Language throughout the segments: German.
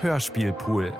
Hörspielpool.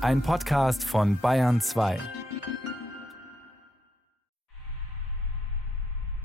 Ein Podcast von Bayern 2.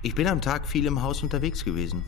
Ich bin am Tag viel im Haus unterwegs gewesen.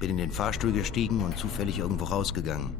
Bin in den Fahrstuhl gestiegen und zufällig irgendwo rausgegangen.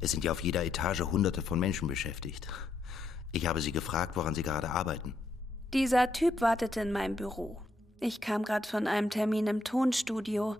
Es sind ja auf jeder Etage hunderte von Menschen beschäftigt. Ich habe sie gefragt, woran sie gerade arbeiten. Dieser Typ wartete in meinem Büro. Ich kam gerade von einem Termin im Tonstudio.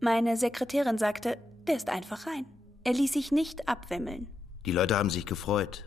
Meine Sekretärin sagte, der ist einfach rein. Er ließ sich nicht abwimmeln. Die Leute haben sich gefreut.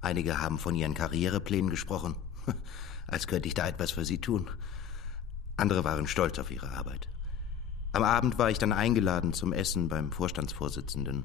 Einige haben von ihren Karriereplänen gesprochen, als könnte ich da etwas für sie tun. Andere waren stolz auf ihre Arbeit. Am Abend war ich dann eingeladen zum Essen beim Vorstandsvorsitzenden.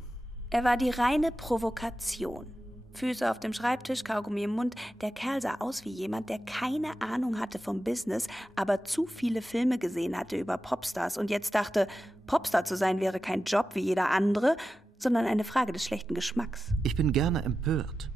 Er war die reine Provokation. Füße auf dem Schreibtisch, Kaugummi im Mund. Der Kerl sah aus wie jemand, der keine Ahnung hatte vom Business, aber zu viele Filme gesehen hatte über Popstars und jetzt dachte, Popstar zu sein wäre kein Job wie jeder andere, sondern eine Frage des schlechten Geschmacks. Ich bin gerne empört.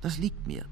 Das liegt mir.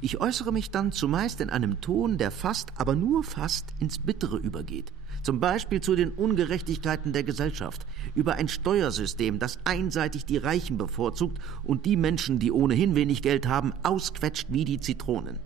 Ich äußere mich dann zumeist in einem Ton, der fast, aber nur fast ins Bittere übergeht. Zum Beispiel zu den Ungerechtigkeiten der Gesellschaft, über ein Steuersystem, das einseitig die Reichen bevorzugt und die Menschen, die ohnehin wenig Geld haben, ausquetscht wie die Zitronen.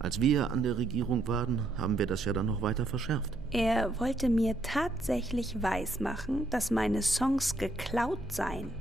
Als wir an der Regierung waren, haben wir das ja dann noch weiter verschärft. Er wollte mir tatsächlich weismachen, dass meine Songs geklaut seien.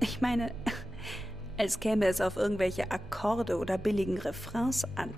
Ich meine, als käme es auf irgendwelche Akkorde oder billigen Refrains an.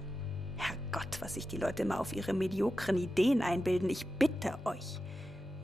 Herrgott, was sich die Leute immer auf ihre mediokren Ideen einbilden. Ich bitte euch.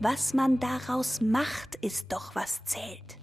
Was man daraus macht, ist doch, was zählt.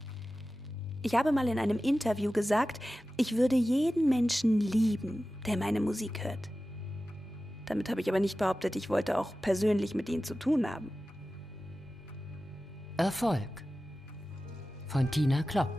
Ich habe mal in einem Interview gesagt, ich würde jeden Menschen lieben, der meine Musik hört. Damit habe ich aber nicht behauptet, ich wollte auch persönlich mit ihnen zu tun haben. Erfolg von Tina Klopp.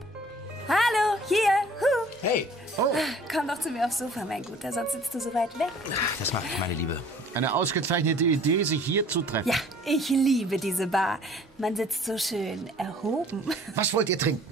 Hallo, hier. Huh. Hey, oh. Komm doch zu mir aufs Sofa, mein Guter, sonst sitzt du so weit weg. Das mache ich, meine Liebe. Eine ausgezeichnete Idee, sich hier zu treffen. Ja, ich liebe diese Bar. Man sitzt so schön erhoben. Was wollt ihr trinken?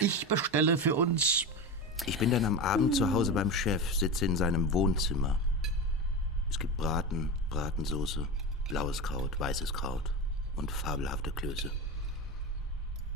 Ich bestelle für uns. Ich bin dann am Abend zu Hause beim Chef, sitze in seinem Wohnzimmer. Es gibt Braten, Bratensoße, blaues Kraut, weißes Kraut und fabelhafte Klöße.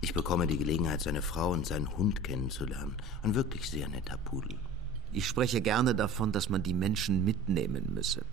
Ich bekomme die Gelegenheit, seine Frau und seinen Hund kennenzulernen. Ein wirklich sehr netter Pudel. Ich spreche gerne davon, dass man die Menschen mitnehmen müsse.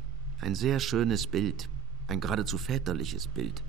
Ein sehr schönes Bild, ein geradezu väterliches Bild.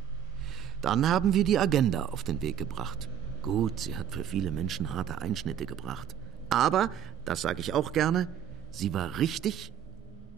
Dann haben wir die Agenda auf den Weg gebracht. Gut, sie hat für viele Menschen harte Einschnitte gebracht. Aber, das sage ich auch gerne, sie war richtig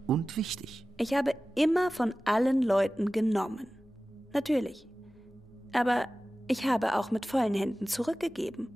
und wichtig. Ich habe immer von allen Leuten genommen. Natürlich. Aber ich habe auch mit vollen Händen zurückgegeben.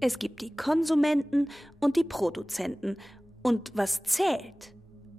Es gibt die Konsumenten und die Produzenten. Und was zählt,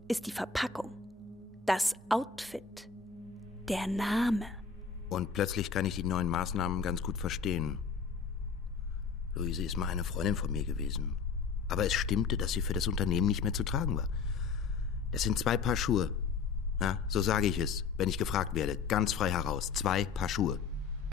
ist die Verpackung, das Outfit, der Name. Und plötzlich kann ich die neuen Maßnahmen ganz gut verstehen. Luise ist mal eine Freundin von mir gewesen. Aber es stimmte, dass sie für das Unternehmen nicht mehr zu tragen war. Das sind zwei Paar Schuhe. Ja, so sage ich es, wenn ich gefragt werde. Ganz frei heraus. Zwei Paar Schuhe.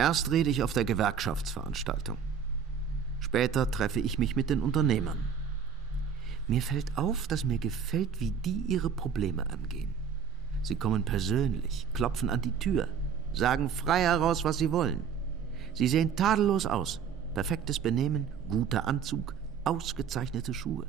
Erst rede ich auf der Gewerkschaftsveranstaltung. Später treffe ich mich mit den Unternehmern. Mir fällt auf, dass mir gefällt, wie die ihre Probleme angehen. Sie kommen persönlich, klopfen an die Tür, sagen frei heraus, was sie wollen. Sie sehen tadellos aus. Perfektes Benehmen, guter Anzug, ausgezeichnete Schuhe.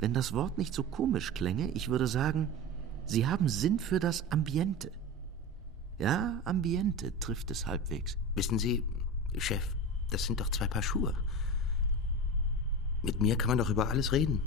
Wenn das Wort nicht so komisch klänge, ich würde sagen, sie haben Sinn für das Ambiente. Ja, Ambiente trifft es halbwegs. Wissen Sie, Chef, das sind doch zwei Paar Schuhe. Mit mir kann man doch über alles reden.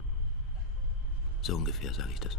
So ungefähr sage ich das.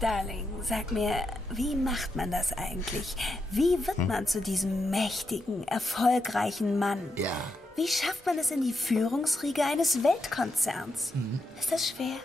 Darling, sag mir, wie macht man das eigentlich? Wie wird man zu diesem mächtigen, erfolgreichen Mann? Ja. Wie schafft man es in die Führungsriege eines Weltkonzerns? Ist das schwer?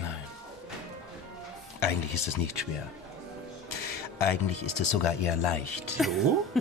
Nein. Eigentlich ist es nicht schwer. Eigentlich ist es sogar eher leicht. So?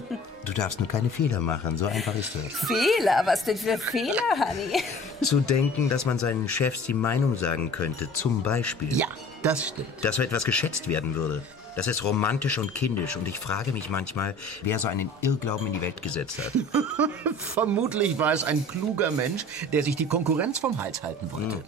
Du darfst nur keine Fehler machen, so einfach ist das. Fehler? Was denn für Fehler, Honey? Zu denken, dass man seinen Chefs die Meinung sagen könnte, zum Beispiel. Ja, das stimmt. Dass so etwas geschätzt werden würde. Das ist romantisch und kindisch und ich frage mich manchmal, wer so einen Irrglauben in die Welt gesetzt hat. Vermutlich war es ein kluger Mensch, der sich die Konkurrenz vom Hals halten wollte.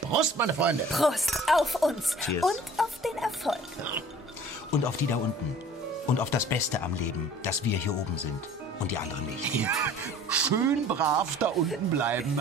Prost, meine Freunde! Prost auf uns Cheers. und auf den Erfolg. Und auf die da unten. Und auf das Beste am Leben, dass wir hier oben sind. Und die anderen nicht. Schön brav da unten bleiben.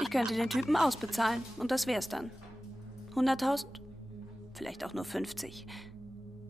Ich könnte den Typen ausbezahlen und das wär's dann. 100.000? Vielleicht auch nur 50.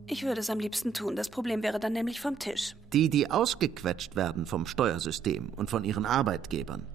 Ich würde es am liebsten tun. Das Problem wäre dann nämlich vom Tisch. Die, die ausgequetscht werden vom Steuersystem und von ihren Arbeitgebern,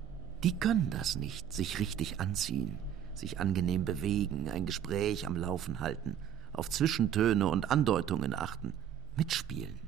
die können das nicht, sich richtig anziehen, sich angenehm bewegen, ein Gespräch am Laufen halten, auf Zwischentöne und Andeutungen achten, mitspielen.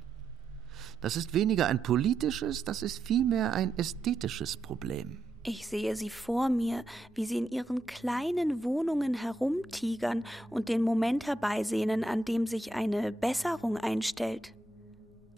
Das ist weniger ein politisches, das ist vielmehr ein ästhetisches Problem. Ich sehe sie vor mir, wie sie in ihren kleinen Wohnungen herumtigern und den Moment herbeisehnen, an dem sich eine Besserung einstellt.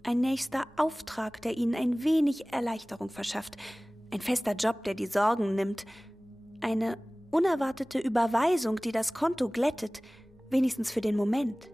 Ein nächster Auftrag, der ihnen ein wenig Erleichterung verschafft. Ein fester Job, der die Sorgen nimmt. Eine unerwartete Überweisung, die das Konto glättet, wenigstens für den Moment.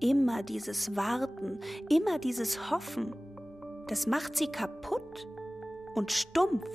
Immer dieses Warten, immer dieses Hoffen, das macht sie kaputt und stumpf.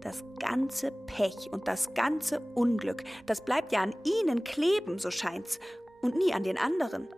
Das ganze Pech und das ganze Unglück, das bleibt ja an ihnen kleben, so scheint's, und nie an den anderen.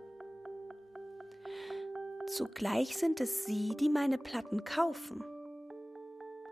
Zugleich sind es sie, die meine Platten kaufen.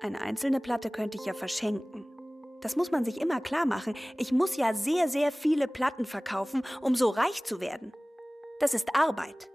Eine einzelne Platte könnte ich ja verschenken. Das muss man sich immer klar machen. Ich muss ja sehr, sehr viele Platten verkaufen, um so reich zu werden. Das ist Arbeit.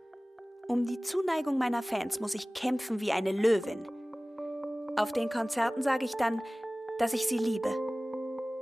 Um die Zuneigung meiner Fans muss ich kämpfen wie eine Löwin. Auf den Konzerten sage ich dann, dass ich sie liebe.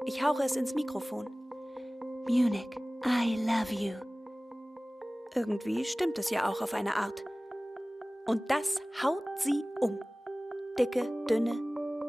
Ich hauche es ins Mikrofon. Munich, I love you. Irgendwie stimmt es ja auch auf eine Art. Und das haut sie um. Dicke, dünne,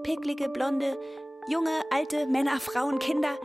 picklige, blonde, junge, alte, Männer, Frauen, Kinder.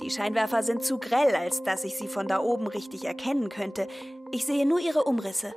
Die Scheinwerfer sind zu grell, als dass ich sie von da oben richtig erkennen könnte. Ich sehe nur ihre Umrisse.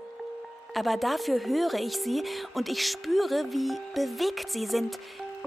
Aber dafür höre ich sie und ich spüre, wie bewegt sie sind,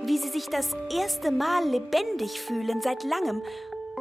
wie sie sich das erste Mal lebendig fühlen seit langem.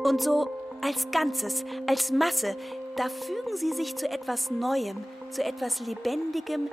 Und so als Ganzes, als Masse, da fügen sie sich zu etwas Neuem, zu etwas Lebendigem,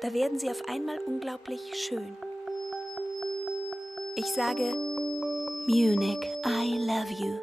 da werden sie auf einmal unglaublich schön. Ich sage, Munich, I love you.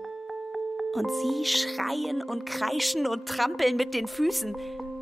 Und sie schreien und kreischen und trampeln mit den Füßen.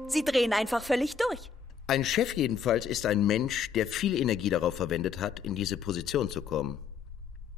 Sie drehen einfach völlig durch. Ein Chef jedenfalls ist ein Mensch, der viel Energie darauf verwendet hat, in diese Position zu kommen.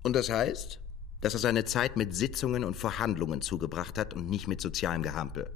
Und das heißt, dass er seine Zeit mit Sitzungen und Verhandlungen zugebracht hat und nicht mit sozialem Gehampel.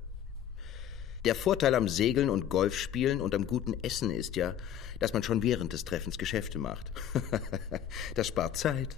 Der Vorteil am Segeln und Golfspielen und am guten Essen ist ja, dass man schon während des Treffens Geschäfte macht. das spart Zeit.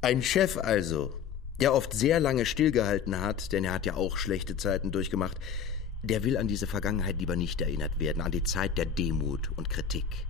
Ein Chef also, der oft sehr lange stillgehalten hat, denn er hat ja auch schlechte Zeiten durchgemacht, der will an diese Vergangenheit lieber nicht erinnert werden, an die Zeit der Demut und Kritik.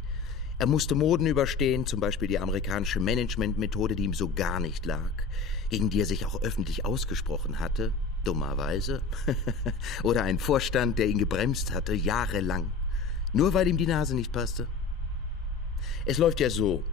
Er musste Moden überstehen, zum Beispiel die amerikanische Managementmethode, die ihm so gar nicht lag, gegen die er sich auch öffentlich ausgesprochen hatte, dummerweise. Oder ein Vorstand, der ihn gebremst hatte, jahrelang, nur weil ihm die Nase nicht passte. Es läuft ja so,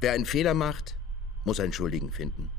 wer einen Fehler macht, muss einen Schuldigen finden.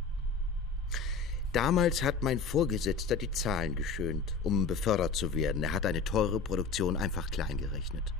Damals hat mein Vorgesetzter die Zahlen geschönt, um befördert zu werden. Er hat eine teure Produktion einfach klein gerechnet.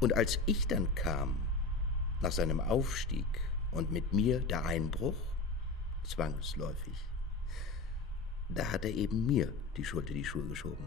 Und als ich dann kam, nach seinem Aufstieg und mit mir der Einbruch, zwangsläufig, da hat er eben mir die Schuld in die Schuhe geschoben.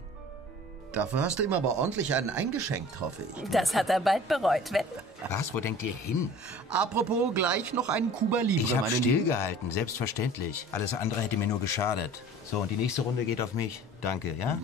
Dafür hast du ihm aber ordentlich einen eingeschenkt, hoffe ich. Das hat er bald bereut, wenn. Was? Wo denkt ihr hin? Apropos, gleich noch einen Cuba Libre, Ich habe Lieben. stillgehalten, selbstverständlich. Alles andere hätte mir nur geschadet. So, und die nächste Runde geht auf mich. Danke, ja?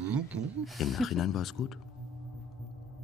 Im Nachhinein war es gut.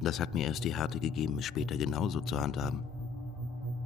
Das hat mir erst die Härte gegeben, es später genauso zu handhaben.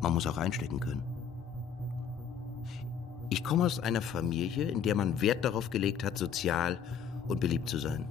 Man muss auch einstecken können. Ich komme aus einer Familie, in der man Wert darauf gelegt hat, sozial und beliebt zu sein.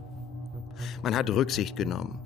Man hat Rücksicht genommen.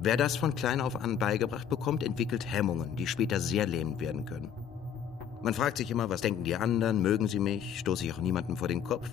Wer das von klein auf an beigebracht bekommt, entwickelt Hemmungen, die später sehr lähmend werden können. Man fragt sich immer, was denken die anderen, mögen sie mich, stoße ich auch niemandem vor den Kopf.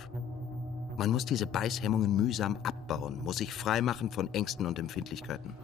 Man muss diese Beißhemmungen mühsam abbauen, muss sich freimachen von Ängsten und Empfindlichkeiten.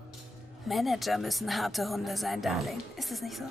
Manager müssen harte Hunde sein, Darling. Ist es nicht so?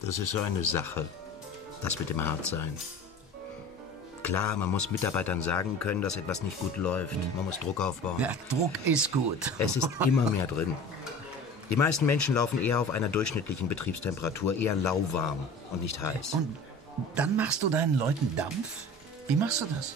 Das ist so eine Sache, das mit dem Hartsein. Klar, man muss Mitarbeitern sagen können, dass etwas nicht gut läuft. Man muss Druck aufbauen. Ja, Druck ist gut. Es ist immer mehr drin. Die meisten Menschen laufen eher auf einer durchschnittlichen Betriebstemperatur, eher lauwarm und nicht heiß. Und dann machst du deinen Leuten Dampf? Wie machst du das?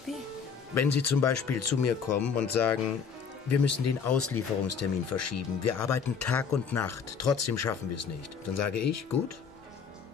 Wenn sie zum Beispiel zu mir kommen und sagen, Wir müssen den Auslieferungstermin verschieben. Wir arbeiten Tag und Nacht. Trotzdem schaffen wir es nicht. Dann sage ich, gut,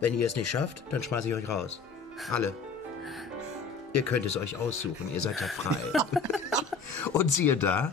wenn ihr es nicht schafft, dann schmeiße ich euch raus. Alle. Ihr könnt es euch aussuchen, ihr seid ja frei. und siehe da,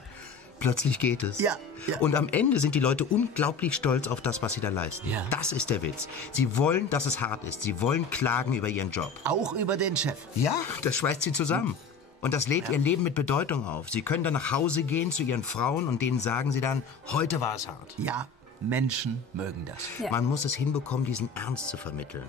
plötzlich geht es. Ja, ja. Und am Ende sind die Leute unglaublich stolz auf das, was sie da leisten. Ja. Das ist der Witz. Sie wollen, dass es hart ist. Sie wollen klagen über ihren Job. Auch über den Chef. Ja, das schweißt sie zusammen. Und das lädt ihr Leben mit Bedeutung auf. Sie können dann nach Hause gehen zu ihren Frauen und denen sagen sie dann, heute war es hart. Ja, Menschen mögen das. Ja. Man muss es hinbekommen, diesen Ernst zu vermitteln.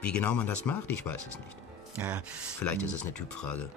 Wie genau man das macht, ich weiß es nicht. Ja, Vielleicht ist es eine Typfrage.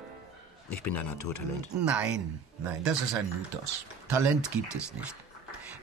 Ich bin da Naturtalent. nein, nein, das ist ein Mythos. Talent gibt es nicht.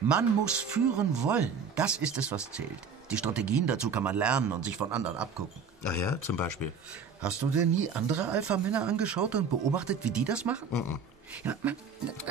Man muss führen wollen. Das ist es, was zählt. Die Strategien dazu kann man lernen und sich von anderen abgucken. Ach ja, zum Beispiel. Hast du denn nie andere Alpha-Männer angeschaut und beobachtet, wie die das machen? Mhm. Ja, man,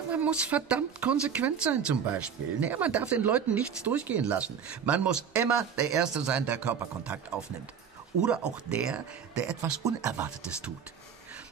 man muss verdammt konsequent sein, zum Beispiel. Naja, man darf den Leuten nichts durchgehen lassen. Man muss immer der Erste sein, der Körperkontakt aufnimmt. Oder auch der, der etwas Unerwartetes tut.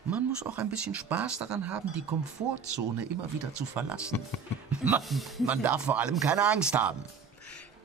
Man muss auch ein bisschen Spaß daran haben, die Komfortzone immer wieder zu verlassen. man, man darf vor allem keine Angst haben.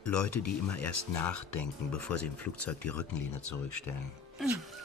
Leute, die immer erst nachdenken, bevor sie im Flugzeug die Rückenlehne zurückstellen.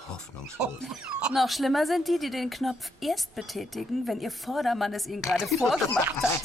Hoffnungslos. Noch schlimmer sind die, die den Knopf erst betätigen, wenn ihr Vordermann es ihnen gerade vorgemacht hat.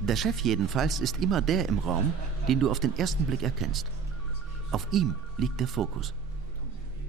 Der Chef jedenfalls ist immer der im Raum, den du auf den ersten Blick erkennst. Auf ihm liegt der Fokus.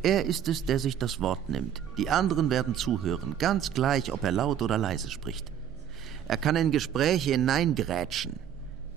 Er ist es, der sich das Wort nimmt. Die anderen werden zuhören, ganz gleich, ob er laut oder leise spricht. Er kann in Gespräche hineingrätschen.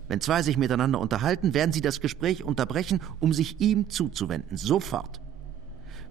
Wenn zwei sich miteinander unterhalten, werden sie das Gespräch unterbrechen, um sich ihm zuzuwenden. Sofort.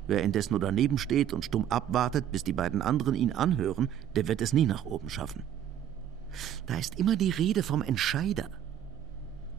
Wer indes nur daneben steht und stumm abwartet, bis die beiden anderen ihn anhören, der wird es nie nach oben schaffen. Da ist immer die Rede vom Entscheider.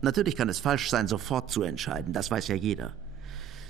Natürlich kann es falsch sein, sofort zu entscheiden, das weiß ja jeder.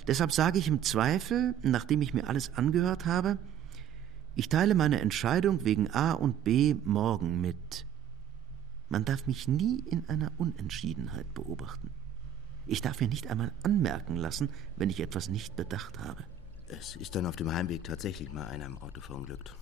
Deshalb sage ich im Zweifel, nachdem ich mir alles angehört habe, ich teile meine Entscheidung wegen A und B morgen mit. Man darf mich nie in einer Unentschiedenheit beobachten. Ich darf mir nicht einmal anmerken lassen, wenn ich etwas nicht bedacht habe. Es ist dann auf dem Heimweg tatsächlich mal einer im Auto verunglückt.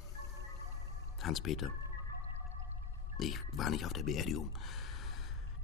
Hans-Peter. Ich war nicht auf der Beerdigung.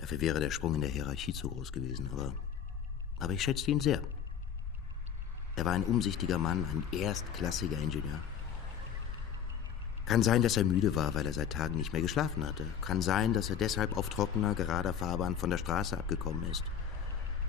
Dafür wäre der Sprung in der Hierarchie zu groß gewesen, aber, aber ich schätzte ihn sehr. Er war ein umsichtiger Mann, ein erstklassiger Ingenieur. Kann sein, dass er müde war, weil er seit Tagen nicht mehr geschlafen hatte. Kann sein, dass er deshalb auf trockener, gerader Fahrbahn von der Straße abgekommen ist.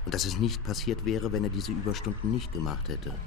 Und dass es nicht passiert wäre, wenn er diese Überstunden nicht gemacht hätte.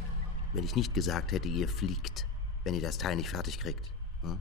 Wenn ich nicht gesagt hätte, ihr fliegt, wenn ihr das Teil nicht fertig kriegt. Hm?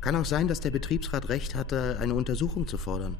Kann auch sein, dass der Betriebsrat recht hatte, eine Untersuchung zu fordern.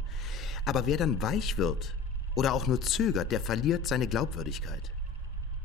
Aber wer dann weich wird oder auch nur zögert, der verliert seine Glaubwürdigkeit.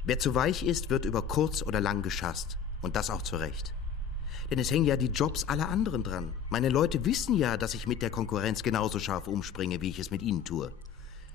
Wer zu weich ist, wird über kurz oder lang geschasst. Und das auch zu Recht. Denn es hängen ja die Jobs aller anderen dran. Meine Leute wissen ja, dass ich mit der Konkurrenz genauso scharf umspringe, wie ich es mit ihnen tue.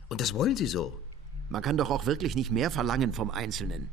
Und das wollen sie so. Man kann doch auch wirklich nicht mehr verlangen vom Einzelnen.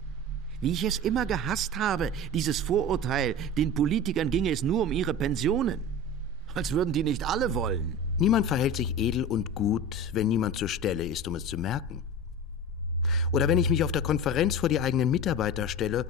Wie ich es immer gehasst habe, dieses Vorurteil, den Politikern ginge es nur um ihre Pensionen. Als würden die nicht alle wollen. Niemand verhält sich edel und gut, wenn niemand zur Stelle ist, um es zu merken. Oder wenn ich mich auf der Konferenz vor die eigenen Mitarbeiter stelle,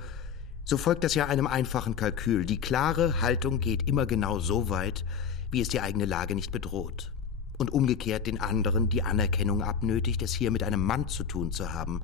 so folgt das ja einem einfachen Kalkül. Die klare Haltung geht immer genau so weit, wie es die eigene Lage nicht bedroht. Und umgekehrt den anderen die Anerkennung abnötigt, es hier mit einem Mann zu tun zu haben,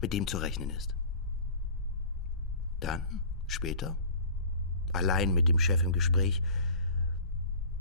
mit dem zu rechnen ist. Dann, später, allein mit dem Chef im Gespräch,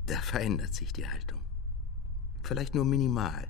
da verändert sich die Haltung. Vielleicht nur minimal,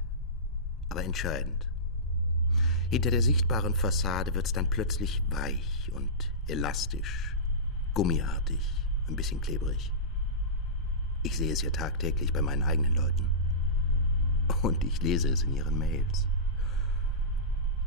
aber entscheidend. Hinter der sichtbaren Fassade wird's dann plötzlich weich und elastisch, gummiartig, ein bisschen klebrig. Ich sehe es ja tagtäglich bei meinen eigenen Leuten. Und ich lese es in ihren Mails.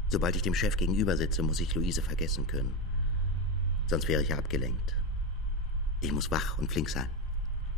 Sobald ich dem Chef gegenüber sitze, muss ich Luise vergessen können. Sonst wäre ich abgelenkt. Ich muss wach und flink sein,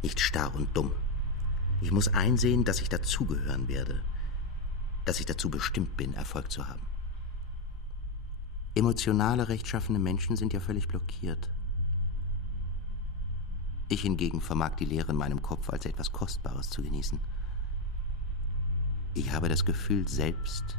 nicht starr und dumm. Ich muss einsehen, dass ich dazugehören werde, dass ich dazu bestimmt bin, Erfolg zu haben. Emotionale, rechtschaffene Menschen sind ja völlig blockiert. Ich hingegen vermag die Leere in meinem Kopf als etwas Kostbares zu genießen. Ich habe das Gefühl, selbst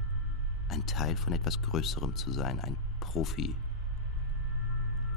ein Teil von etwas Größerem zu sein, ein Profi.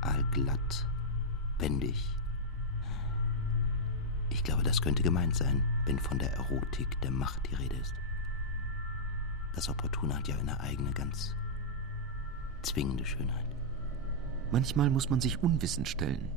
Allglatt, wendig. Ich glaube, das könnte gemeint sein, wenn von der Erotik der Macht die Rede ist. Das Opportune hat ja eine eigene, ganz zwingende Schönheit. Manchmal muss man sich unwissend stellen.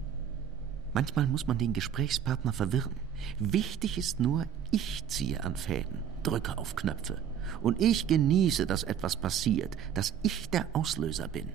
Manchmal muss man den Gesprächspartner verwirren. Wichtig ist nur, ich ziehe an Fäden, drücke auf Knöpfe. Und ich genieße, dass etwas passiert, dass ich der Auslöser bin.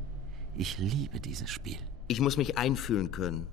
Ich liebe dieses Spiel. Ich muss mich einfühlen können,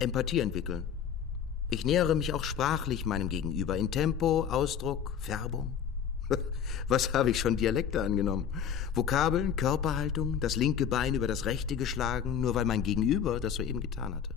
Empathie entwickeln. Ich nähere mich auch sprachlich meinem Gegenüber in Tempo, Ausdruck, Färbung. Was habe ich schon Dialekte angenommen? Vokabeln, Körperhaltung, das linke Bein über das rechte geschlagen, nur weil mein Gegenüber das soeben getan hatte.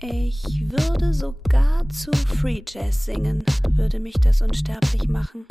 Ich würde sogar zu Free Jazz singen, würde mich das unsterblich machen.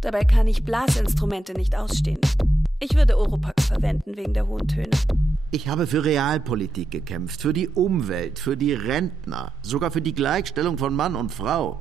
Dabei kann ich Blasinstrumente nicht ausstehen. Ich würde Oropax verwenden wegen der hohen Töne. Ich habe für Realpolitik gekämpft, für die Umwelt, für die Rentner, sogar für die Gleichstellung von Mann und Frau.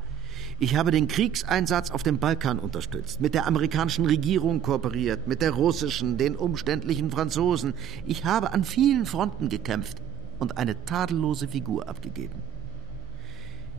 Ich habe den Kriegseinsatz auf dem Balkan unterstützt, mit der amerikanischen Regierung kooperiert, mit der russischen, den umständlichen Franzosen. Ich habe an vielen Fronten gekämpft und eine tadellose Figur abgegeben.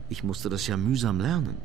Ich musste das ja mühsam lernen.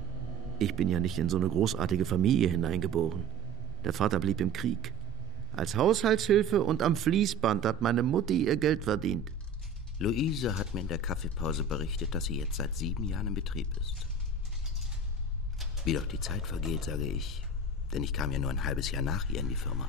Ich bin ja nicht in so eine großartige Familie hineingeboren. Der Vater blieb im Krieg. Als Haushaltshilfe und am Fließband hat meine Mutti ihr Geld verdient. Luise hat mir in der Kaffeepause berichtet, dass sie jetzt seit sieben Jahren im Betrieb ist. Wie doch die Zeit vergeht, sage ich, denn ich kam ja nur ein halbes Jahr nach ihr in die Firma.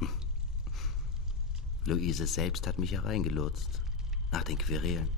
Hm. Luise selbst hat mich hereingelotst, nach den Querelen.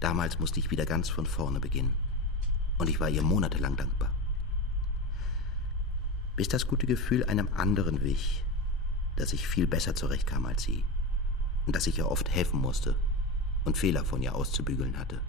Damals musste ich wieder ganz von vorne beginnen. Und ich war ihr monatelang dankbar. Bis das gute Gefühl einem anderen wich, dass ich viel besser zurechtkam als sie. Und dass ich ihr oft helfen musste und Fehler von ihr auszubügeln hatte.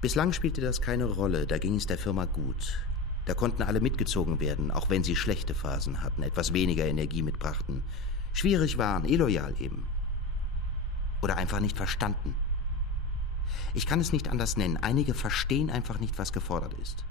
Bislang spielte das keine Rolle, da ging es der Firma gut. Da konnten alle mitgezogen werden, auch wenn sie schlechte Phasen hatten, etwas weniger Energie mitbrachten, schwierig waren, illoyal eben. Oder einfach nicht verstanden. Ich kann es nicht anders nennen. Einige verstehen einfach nicht, was gefordert ist.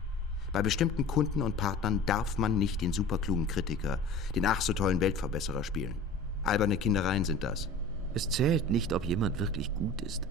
Bei bestimmten Kunden und Partnern darf man nicht den superklugen Kritiker, den ach so tollen Weltverbesserer spielen. Alberne Kindereien sind das. Es zählt nicht, ob jemand wirklich gut ist,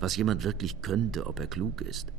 was jemand wirklich könnte, ob er klug ist.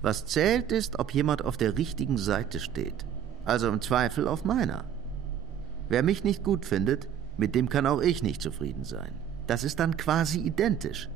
Was zählt ist, ob jemand auf der richtigen Seite steht, also im Zweifel auf meiner. Wer mich nicht gut findet, mit dem kann auch ich nicht zufrieden sein. Das ist dann quasi identisch.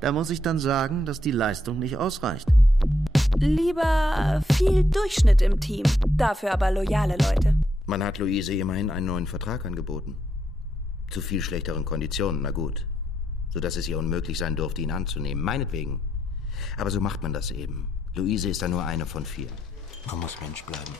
Da muss ich dann sagen, dass die Leistung nicht ausreicht. Lieber viel Durchschnitt im Team, dafür aber loyale Leute. Man hat Luise immerhin einen neuen Vertrag angeboten. Zu viel schlechteren Konditionen, na gut. Sodass es ihr unmöglich sein durfte, ihn anzunehmen. Meinetwegen. Aber so macht man das eben. Luise ist da nur eine von vielen. Man muss Mensch bleiben.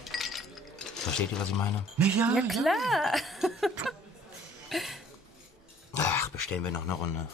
Versteht ihr, was ich meine? Ja, Ja, klar. Ach, bestellen wir noch eine Runde.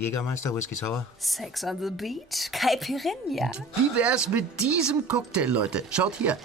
Jägermeister, Whisky Sour? Sex on the Beach, Caipirinha. Wie wär's mit diesem Cocktail, Leute? Schaut hier.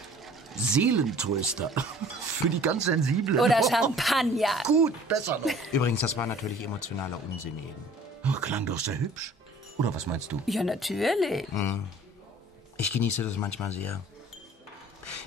Seelentröster. Für die ganz Sensiblen. Oder Champagner. Gut, besser noch. Übrigens, das war natürlich emotionaler Unsinn eben. Oh, klang doch sehr hübsch. Oder was meinst du? Ja, natürlich. Ich genieße das manchmal sehr.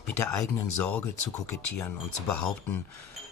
Mit der eigenen Sorge zu kokettieren und zu behaupten,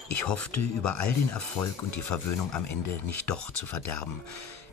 ich hoffte, über all den Erfolg und die Verwöhnung am Ende nicht doch zu verderben.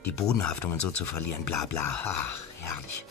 Die Bodenhaftungen so zu verlieren, bla bla. Ach, herrlich.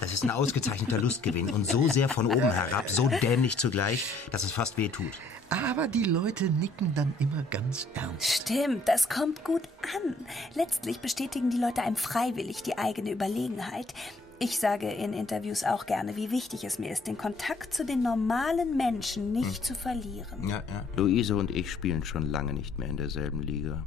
Das ist ein ausgezeichneter Lustgewinn und so sehr von oben herab, so dämlich zugleich, dass es fast weh tut. Aber die Leute nicken dann immer ganz ernst. Stimmt, das kommt gut an. Letztlich bestätigen die Leute einem freiwillig die eigene Überlegenheit. Ich sage in Interviews auch gerne, wie wichtig es mir ist, den Kontakt zu den normalen Menschen nicht zu verlieren. Ja, ja. Luise und ich spielen schon lange nicht mehr in derselben Liga.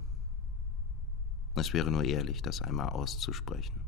Es wäre nur ehrlich, das einmal auszusprechen.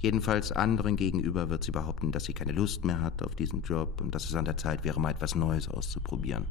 Jedenfalls anderen gegenüber wird sie behaupten, dass sie keine Lust mehr hat auf diesen Job und dass es an der Zeit wäre, mal etwas Neues auszuprobieren.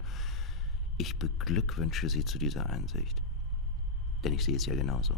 Ich beglückwünsche sie zu dieser Einsicht. Denn ich sehe es ja genauso.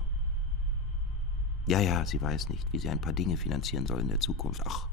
Ja, ja, sie weiß nicht, wie sie ein paar Dinge finanzieren soll in der Zukunft. Ach,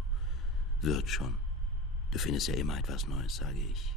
wird schon. Du findest ja immer etwas Neues, sage ich.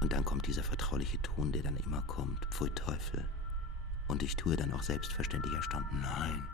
Und dann kommt dieser vertrauliche Ton, der dann immer kommt. Pfui Teufel. Und ich tue dann auch selbstverständlich erstaunt. Nein,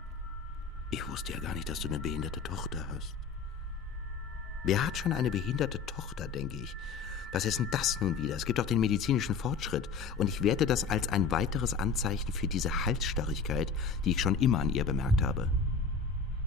ich wusste ja gar nicht, dass du eine behinderte Tochter hast. Wer hat schon eine behinderte Tochter, denke ich? Was ist denn das nun wieder? Es gibt doch den medizinischen Fortschritt. Und ich werte das als ein weiteres Anzeichen für diese Halsstarrigkeit, die ich schon immer an ihr bemerkt habe.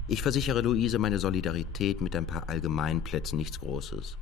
Ich versichere Luise meine Solidarität mit ein paar Allgemeinplätzen, nichts Großes.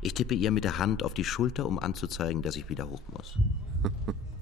Ich tippe ihr mit der Hand auf die Schulter, um anzuzeigen, dass ich wieder hoch muss.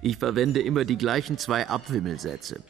Ich verwende immer die gleichen zwei Abwimmelsätze.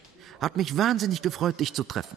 Hat mich wahnsinnig gefreut, dich zu treffen.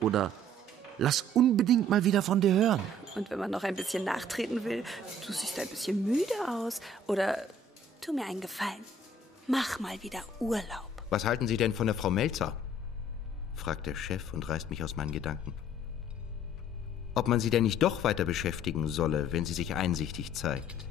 Oder lass unbedingt mal wieder von dir hören. Und wenn man noch ein bisschen nachtreten will, du siehst ein bisschen müde aus. Oder tu mir einen Gefallen. Mach mal wieder Urlaub. Was halten Sie denn von der Frau Melzer? fragt der Chef und reißt mich aus meinen Gedanken. Ob man sie denn nicht doch weiter beschäftigen solle, wenn sie sich einsichtig zeigt.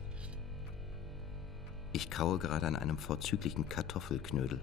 Ich kaue gerade an einem vorzüglichen Kartoffelknödel.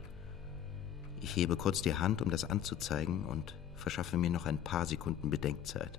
Ich hebe kurz die Hand, um das anzuzeigen und verschaffe mir noch ein paar Sekunden Bedenkzeit.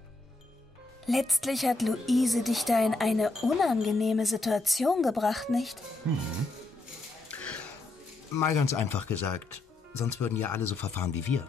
Letztlich hat Luise dich da in eine unangenehme Situation gebracht, nicht? Mal ganz einfach gesagt, sonst würden ja alle so verfahren wie wir.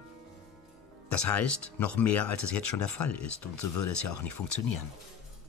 Das heißt, noch mehr, als es jetzt schon der Fall ist. Und so würde es ja auch nicht funktionieren.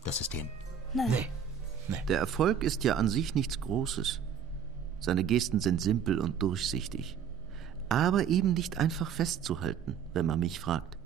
Das System. Nein. Nee. Der Erfolg ist ja an sich nichts Großes. Seine Gesten sind simpel und durchsichtig. Aber eben nicht einfach festzuhalten, wenn man mich fragt.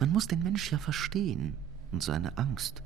Man muss den Mensch ja verstehen und seine Angst.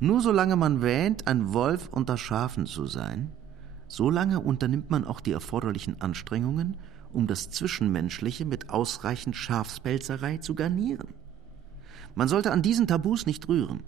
Nur solange man wähnt, ein Wolf unter Schafen zu sein, solange unternimmt man auch die erforderlichen Anstrengungen, um das Zwischenmenschliche mit ausreichend Schafspelzerei zu garnieren. Man sollte an diesen Tabus nicht rühren.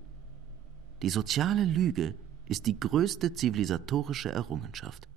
Die soziale Lüge ist die größte zivilisatorische Errungenschaft.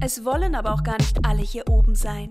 Es wollen aber auch gar nicht alle hier oben sein.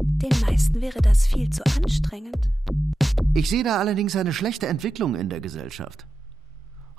Den meisten wäre das viel zu anstrengend. Ich sehe da allerdings eine schlechte Entwicklung in der Gesellschaft.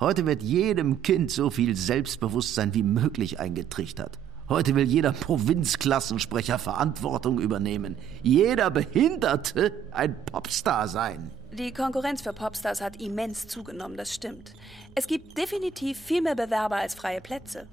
Heute wird jedem Kind so viel Selbstbewusstsein wie möglich eingetrichtert. Heute will jeder Provinzklassensprecher Verantwortung übernehmen. Jeder Behinderte ein Popstar sein. Die Konkurrenz für Popstars hat immens zugenommen, das stimmt. Es gibt definitiv viel mehr Bewerber als freie Plätze.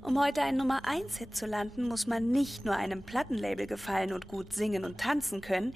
Um heute ein Nummer 1 Hit zu landen, muss man nicht nur einem Plattenlabel gefallen und gut singen und tanzen können.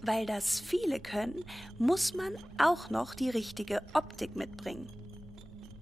Weil das viele können, muss man auch noch die richtige Optik mitbringen.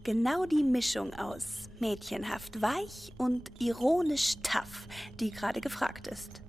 Genau die Mischung aus mädchenhaft weich und ironisch tough, die gerade gefragt ist.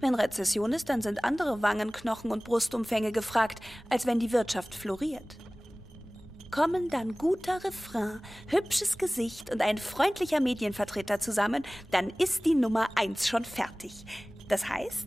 Wenn Rezession ist, dann sind andere Wangenknochen und Brustumfänge gefragt, als wenn die Wirtschaft floriert. Kommen dann guter Refrain, hübsches Gesicht und ein freundlicher Medienvertreter zusammen, dann ist die Nummer eins schon fertig. Das heißt,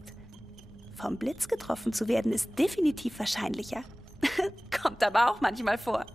vom Blitz getroffen zu werden ist definitiv wahrscheinlicher. Kommt aber auch manchmal vor.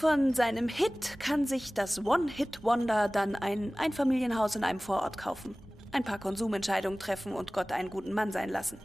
Von seinem Hit kann sich das One-Hit-Wonder dann ein Einfamilienhaus in einem Vorort kaufen. Ein paar Konsumentscheidungen treffen und Gott einen guten Mann sein lassen.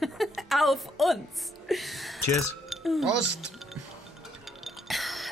Auf uns! Cheers. Prost!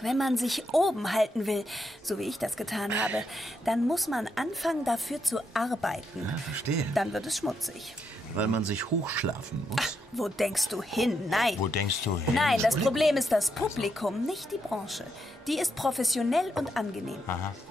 Wenn man sich oben halten will, so wie ich das getan habe, dann muss man anfangen, dafür zu arbeiten. Ja, verstehe. Dann wird es schmutzig. Weil man sich hochschlafen muss. Wo denkst du hin? Nein. Wo denkst du hin? Nein, das Problem ist das Publikum, nicht die Branche. Die ist professionell und angenehm.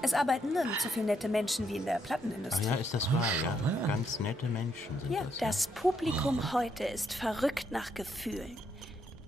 Es arbeiten nirgends so viele nette Menschen wie in der Plattenindustrie. Ja, ist das wahr, ja. Ganz nette Menschen sind Ja, das. das Publikum heute ist verrückt nach Gefühlen.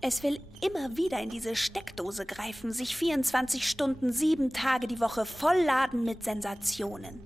Es will immer wieder in diese Steckdose greifen, sich 24 Stunden, sieben Tage die Woche vollladen mit Sensationen.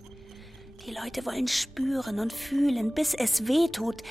Die Leute wollen spüren und fühlen, bis es weh tut.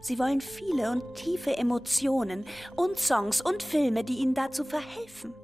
Sie wollen viele und tiefe Emotionen und Songs und Filme, die ihnen dazu verhelfen.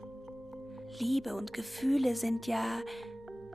Liebe und Gefühle sind ja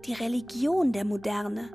die Religion der Moderne,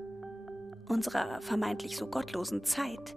unserer vermeintlich so gottlosen Zeit.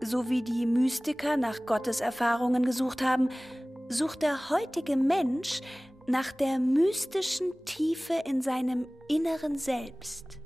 So wie die Mystiker nach Gotteserfahrungen gesucht haben, sucht der heutige Mensch nach der mystischen Tiefe in seinem inneren Selbst.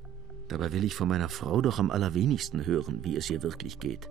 Dabei will ich von meiner Frau doch am allerwenigsten hören, wie es ihr wirklich geht.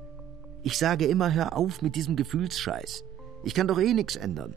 Ich sage immer, hör auf mit diesem Gefühlsscheiß. Ich kann doch eh nichts ändern.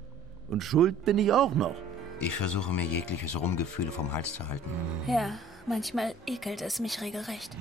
Und schuld bin ich auch noch. Ich versuche mir jegliches Rumgefühle vom Hals zu halten. Ja, manchmal ekelt es mich regelrecht.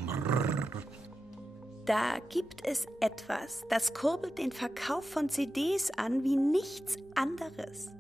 Da gibt es etwas, das kurbelt den Verkauf von CDs an wie nichts anderes.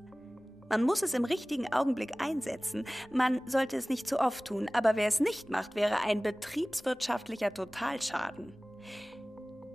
Man muss es im richtigen Augenblick einsetzen. Man sollte es nicht zu oft tun, aber wer es nicht macht, wäre ein betriebswirtschaftlicher Totalschaden.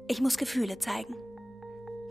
Ich muss Gefühle zeigen.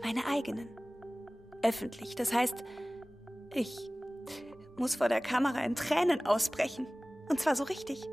Meine eigenen. Öffentlich. Das heißt, Ich muss vor der Kamera in Tränen ausbrechen. Und zwar so richtig.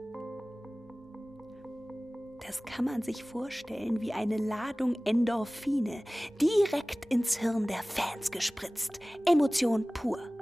Das kann man sich vorstellen wie eine Ladung Endorphine, direkt ins Hirn der Fans gespritzt. Emotion pur.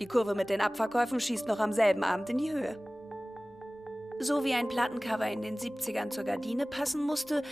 Die Kurve mit den Abverkäufen schießt noch am selben Abend in die Höhe. So wie ein Plattencover in den 70ern zur Gardine passen musste,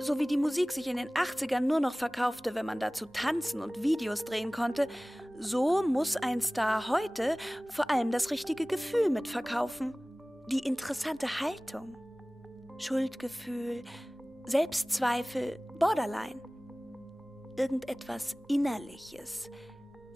so wie die Musik sich in den 80ern nur noch verkaufte, wenn man dazu tanzen und Videos drehen konnte, so muss ein Star heute vor allem das richtige Gefühl mitverkaufen. Die interessante Haltung. Schuldgefühl, Selbstzweifel, Borderline. Irgendetwas Innerliches,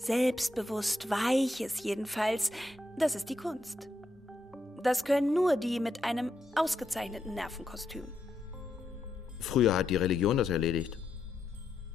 selbstbewusst Weiches jedenfalls, das ist die Kunst. Das können nur die mit einem ausgezeichneten Nervenkostüm. Früher hat die Religion das erledigt.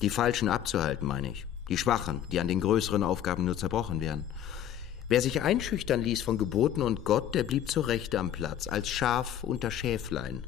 Die Falschen abzuhalten, meine ich. Die Schwachen, die an den größeren Aufgaben nur zerbrochen werden. Wer sich einschüchtern ließ von Geboten und Gott, der blieb zur Rechte am Platz, als Schaf unter Schäflein.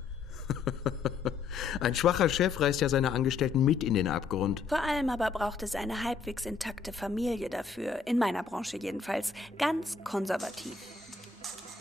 Ein schwacher Chef reißt ja seine Angestellten mit in den Abgrund. Vor allem aber braucht es eine halbwegs intakte Familie dafür, in meiner Branche jedenfalls, ganz konservativ.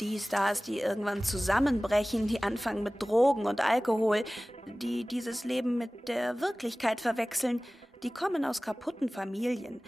Die Stars, die irgendwann zusammenbrechen, die anfangen mit Drogen und Alkohol, die dieses Leben mit der Wirklichkeit verwechseln, die kommen aus kaputten Familien.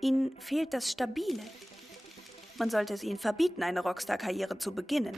Ihnen fehlt das Stabile. Man sollte es ihnen verbieten, eine Rockstar-Karriere zu beginnen.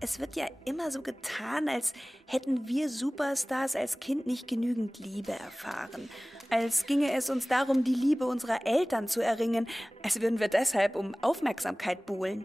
Es wird ja immer so getan, als hätten wir Superstars als Kind nicht genügend Liebe erfahren. Als ginge es uns darum, die Liebe unserer Eltern zu erringen, als würden wir deshalb um Aufmerksamkeit buhlen.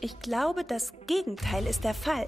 Ich glaube, das Gegenteil ist der Fall.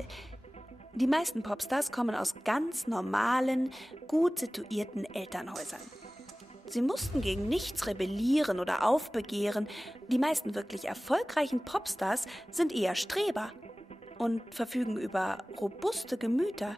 Die meisten Popstars kommen aus ganz normalen, gut situierten Elternhäusern. Sie mussten gegen nichts rebellieren oder aufbegehren. Die meisten wirklich erfolgreichen Popstars sind eher Streber und verfügen über robuste Gemüter.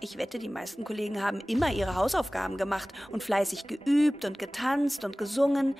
Ich wette, die meisten Kollegen haben immer ihre Hausaufgaben gemacht und fleißig geübt und getanzt und gesungen.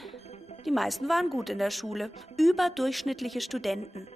Die meisten waren gut in der Schule, überdurchschnittliche Studenten.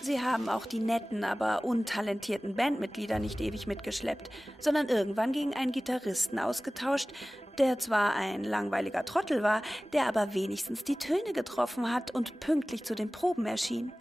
Sie haben auch die netten, aber untalentierten Bandmitglieder nicht ewig mitgeschleppt, sondern irgendwann gegen einen Gitarristen ausgetauscht, der zwar ein langweiliger Trottel war, der aber wenigstens die Töne getroffen hat und pünktlich zu den Proben erschien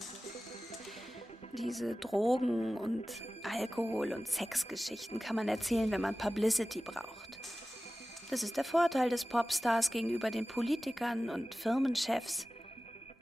diese Drogen und Alkohol- und Sexgeschichten kann man erzählen, wenn man Publicity braucht. Das ist der Vorteil des Popstars gegenüber den Politikern und Firmenchefs.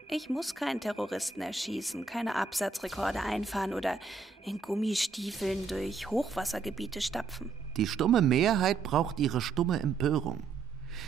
Ich muss keinen Terroristen erschießen, keine Absatzrekorde einfahren oder in Gummistiefeln durch Hochwassergebiete stapfen. Die stumme Mehrheit braucht ihre stumme Empörung.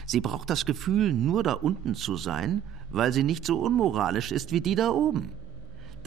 Sie braucht das Gefühl, nur da unten zu sein, weil sie nicht so unmoralisch ist wie die da oben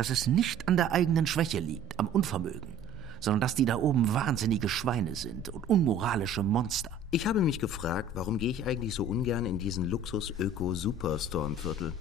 dass es nicht an der eigenen Schwäche liegt, am Unvermögen, sondern dass die da oben wahnsinnige Schweine sind und unmoralische Monster. Ich habe mich gefragt, warum gehe ich eigentlich so ungern in diesen Luxus-Öko-Superstore im Viertel?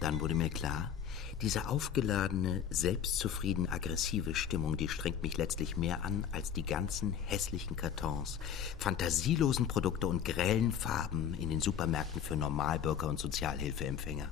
Dann wurde mir klar, diese aufgeladene, selbstzufrieden aggressive Stimmung, die strengt mich letztlich mehr an als die ganzen hässlichen Kartons, fantasielosen Produkte und grellen Farben in den Supermärkten für Normalbürger und Sozialhilfeempfänger.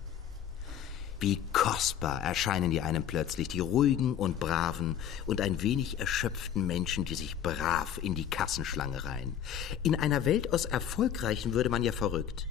Wie kostbar erscheinen die einem plötzlich, die ruhigen und braven und ein wenig erschöpften Menschen, die sich brav in die Kassenschlange reihen. In einer Welt aus Erfolgreichen würde man ja verrückt.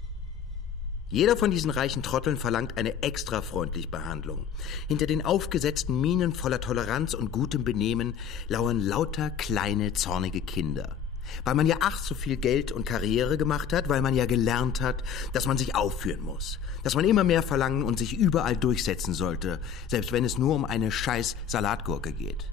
Jeder von diesen reichen Trotteln verlangt eine extra freundliche Behandlung. Hinter den aufgesetzten Minen voller Toleranz und gutem Benehmen lauern lauter kleine, zornige Kinder. Weil man ja ach so viel Geld und Karriere gemacht hat, weil man ja gelernt hat, dass man sich aufführen muss, dass man immer mehr verlangen und sich überall durchsetzen sollte, selbst wenn es nur um eine scheiß Salatgurke geht.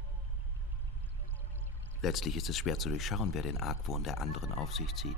Letztlich ist es schwer zu durchschauen, wer den Argwohn der anderen auf sich zieht.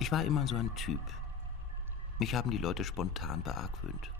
Ich war immer so ein Typ. Mich haben die Leute spontan beargwöhnt.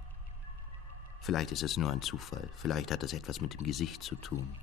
Vielleicht ist es nur ein Zufall, vielleicht hat es etwas mit dem Gesicht zu tun,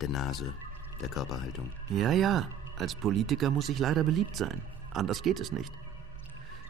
der Nase, der Körperhaltung. Ja, ja, als Politiker muss ich leider beliebt sein. Anders geht es nicht.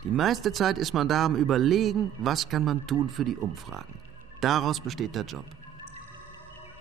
Die meiste Zeit ist man da am Überlegen, was kann man tun für die Umfragen. Daraus besteht der Job.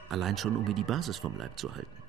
Allein schon, um mir die Basis vom Leib zu halten.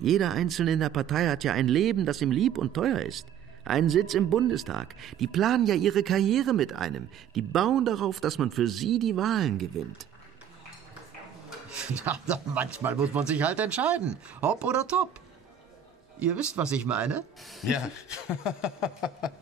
Jeder Einzelne in der Partei hat ja ein Leben, das ihm lieb und teuer ist. Einen Sitz im Bundestag. Die planen ja ihre Karriere mit einem. Die bauen darauf, dass man für sie die Wahlen gewinnt. Ja, manchmal muss man sich halt entscheiden. Hopp oder top. Ihr wisst, was ich meine? Ja.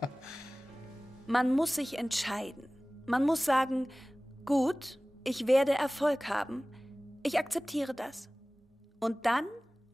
Man muss sich entscheiden. Man muss sagen, gut, ich werde Erfolg haben. Ich akzeptiere das. Und dann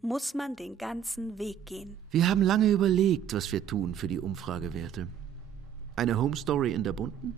muss man den ganzen Weg gehen. Wir haben lange überlegt, was wir tun für die Umfragewerte. Eine Home Story in der bunten?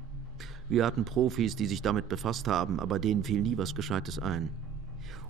Wir hatten Profis, die sich damit befasst haben, aber denen fiel nie was Gescheites ein.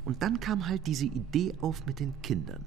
Und dann kam halt diese Idee auf mit den Kindern.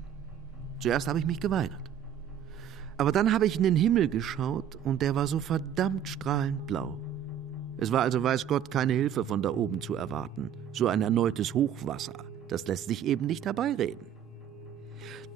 Zuerst habe ich mich geweigert. Aber dann habe ich in den Himmel geschaut und der war so verdammt strahlend blau. Es war also, weiß Gott, keine Hilfe von da oben zu erwarten. So ein erneutes Hochwasser, das lässt sich eben nicht herbeireden.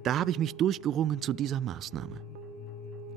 Da habe ich mich durchgerungen zu dieser Maßnahme.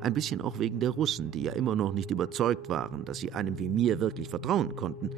Ein bisschen auch wegen der Russen, die ja immer noch nicht überzeugt waren, dass sie einem wie mir wirklich vertrauen konnten.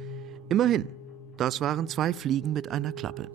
Immerhin, das waren zwei Fliegen mit einer Klappe.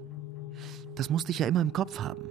Das musste ich ja immer im Kopf haben.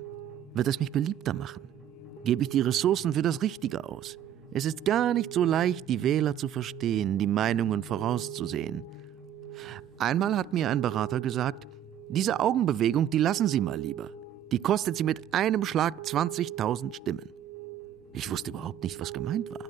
Wird es mich beliebter machen? Gebe ich die Ressourcen für das Richtige aus? Es ist gar nicht so leicht, die Wähler zu verstehen, die Meinungen vorauszusehen. Einmal hat mir ein Berater gesagt, diese Augenbewegung, die lassen Sie mal lieber. Die kostet Sie mit einem Schlag 20.000 Stimmen. Ich wusste überhaupt nicht, was gemeint war.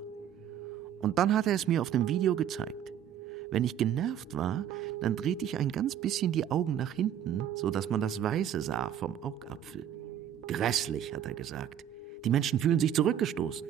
Und dann hat er es mir auf dem Video gezeigt. Wenn ich genervt war, dann drehte ich ein ganz bisschen die Augen nach hinten, so dass man das Weiße sah vom Augapfel. Grässlich, hat er gesagt. Die Menschen fühlen sich zurückgestoßen.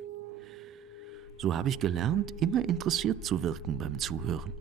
So habe ich gelernt, immer interessiert zu wirken beim Zuhören.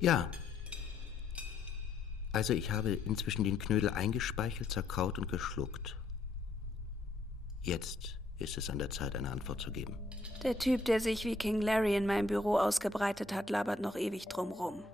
Ja. Also ich habe inzwischen den Knödel eingespeichelt, zerkaut und geschluckt. Jetzt ist es an der Zeit, eine Antwort zu geben. Der Typ, der sich wie King Larry in meinem Büro ausgebreitet hat, labert noch ewig drumrum.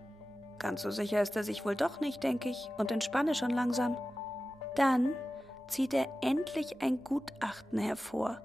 Ganz so sicher ist er sich wohl doch nicht, denke ich, und entspanne schon langsam. Dann zieht er endlich ein Gutachten hervor.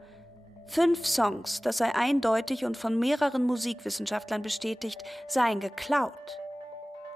Fünf Songs, das sei eindeutig und von mehreren Musikwissenschaftlern bestätigt, seien geklaut.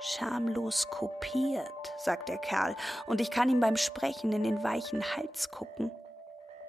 Schamlos kopiert, sagt der Kerl, und ich kann ihm beim Sprechen in den weichen Hals gucken.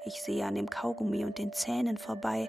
Ich sehe an dem Kaugummi und den Zähnen vorbei,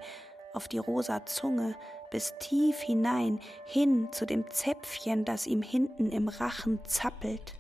auf die rosa Zunge, bis tief hinein, hin zu dem Zäpfchen, das ihm hinten im Rachen zappelt.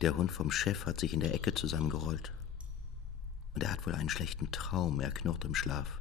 Der Hund vom Chef hat sich in der Ecke zusammengerollt. Und er hat wohl einen schlechten Traum, er knurrt im Schlaf.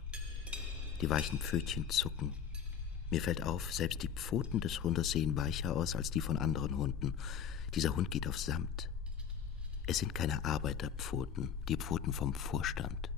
Die weichen Pfötchen zucken. Mir fällt auf, selbst die Pfoten des Hundes sehen weicher aus als die von anderen Hunden. Dieser Hund geht auf Samt. Es sind keine Arbeiterpfoten, die Pfoten vom Vorstand.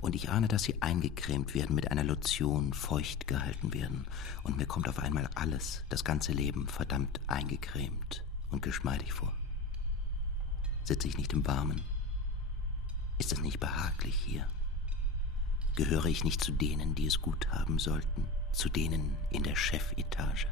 Und ich ahne, dass sie eingecremt werden, mit einer Lotion feucht gehalten werden. Und mir kommt auf einmal alles, das ganze Leben, verdammt eingecremt und geschmeidig vor. Sitze ich nicht im Warmen? Ist es nicht behaglich hier? Gehöre ich nicht zu denen, die es gut haben sollten? Zu denen in der Chefetage?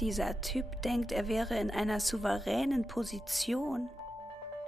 Dieser Typ denkt, er wäre in einer souveränen Position.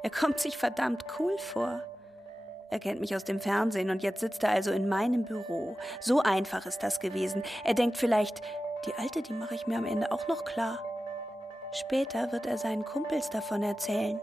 Er kommt sich verdammt cool vor. Er kennt mich aus dem Fernsehen und jetzt sitzt er also in meinem Büro. So einfach ist das gewesen. Er denkt vielleicht, die Alte, die mache ich mir am Ende auch noch klar. Später wird er seinen Kumpels davon erzählen.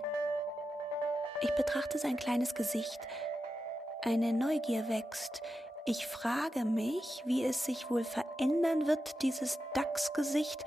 Ich betrachte sein kleines Gesicht. Eine Neugier wächst. Ich frage mich, wie es sich wohl verändern wird, dieses Dachsgesicht,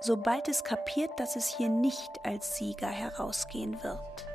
sobald es kapiert, dass es hier nicht als Sieger herausgehen wird.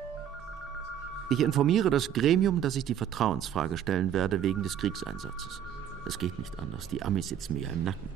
Ich informiere das Gremium, dass ich die Vertrauensfrage stellen werde wegen des Kriegseinsatzes. Es geht nicht anders, die Amis sitzen mir ja im Nacken.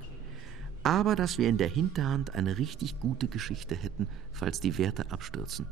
Aber dass wir in der Hinterhand eine richtig gute Geschichte hätten, falls die Werte abstürzen.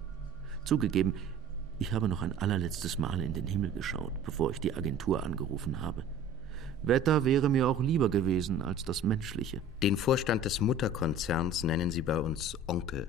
Zugegeben, ich habe noch ein allerletztes Mal in den Himmel geschaut, bevor ich die Agentur angerufen habe. Wetter wäre mir auch lieber gewesen als das Menschliche. Den Vorstand des Mutterkonzerns nennen sie bei uns Onkel.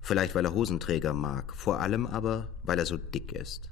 Vielleicht, weil er Hosenträger mag, vor allem aber, weil er so dick ist.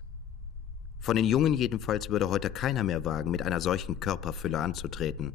Von den Jungen jedenfalls würde heute keiner mehr wagen, mit einer solchen Körperfülle anzutreten.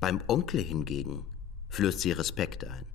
Beim Onkel hingegen flößt sie Respekt ein.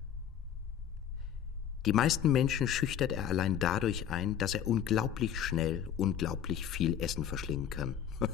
Die meisten Menschen schüchtert er allein dadurch ein, dass er unglaublich schnell, unglaublich viel Essen verschlingen kann.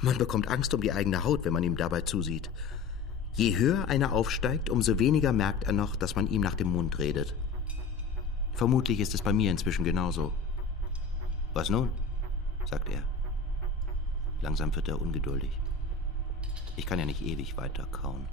Man bekommt Angst um die eigene Haut, wenn man ihm dabei zusieht. Je höher einer aufsteigt, umso weniger merkt er noch, dass man ihm nach dem Mund redet. Vermutlich ist es bei mir inzwischen genauso. Was nun? sagt er. Langsam wird er ungeduldig. Ich kann ja nicht ewig weiter kauen.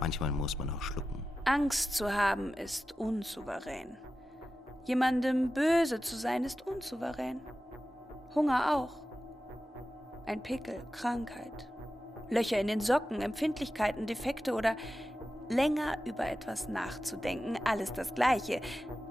Manchmal muss man auch schlucken. Angst zu haben ist unsouverän. Jemandem böse zu sein ist unsouverän. Hunger auch. Ein Pickel, Krankheit. Löcher in den Socken, Empfindlichkeiten, Defekte oder länger über etwas nachzudenken, alles das Gleiche.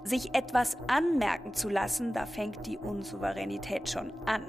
Sich etwas anmerken zu lassen, da fängt die Unsouveränität schon an.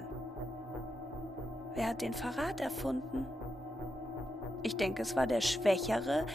Wer hat den Verrat erfunden? Ich denke, es war der Schwächere,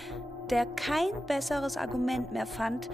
der kein besseres Argument mehr fand,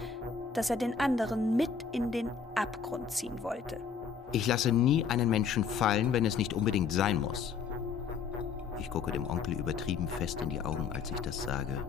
dass er den anderen mit in den Abgrund ziehen wollte. Ich lasse nie einen Menschen fallen, wenn es nicht unbedingt sein muss. Ich gucke dem Onkel übertrieben fest in die Augen, als ich das sage.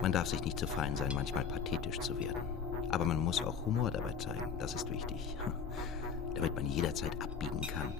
Man darf sich nicht zu fein sein, manchmal pathetisch zu werden. Aber man muss auch Humor dabei zeigen, das ist wichtig. Damit man jederzeit abbiegen kann.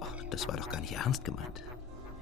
Oh, das war doch gar nicht ernst gemeint.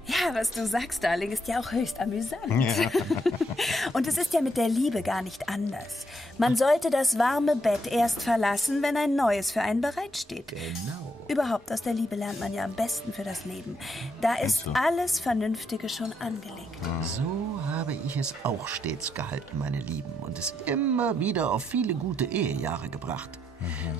Ja, was du sagst, Darling, ist ja auch höchst amüsant. Ja. Und es ist ja mit der Liebe gar nicht anders. Man sollte das warme Bett erst verlassen, wenn ein neues für einen bereitsteht. Genau. Überhaupt aus der Liebe lernt man ja am besten für das Leben. Da ist alles Vernünftige schon angelegt. So habe ich es auch stets gehalten, meine Lieben, und es immer wieder auf viele gute Ehejahre gebracht. Mhm.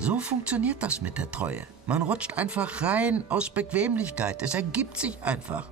So funktioniert das mit der Treue. Man rutscht einfach rein aus Bequemlichkeit. Es ergibt sich einfach.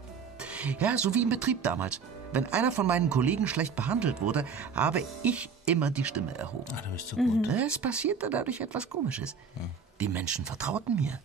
Ja, so wie im Betrieb damals. Wenn einer von meinen Kollegen schlecht behandelt wurde, habe ich immer die Stimme erhoben. Ah, du bist so gut. Mhm. Es passierte dadurch etwas Komisches. Mhm. Die Menschen vertrauten mir.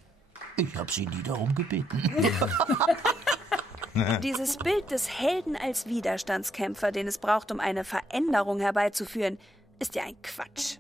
Ich habe sie nie darum gebeten. Dieses Bild des Helden als Widerstandskämpfer, den es braucht, um eine Veränderung herbeizuführen, ist ja ein Quatsch.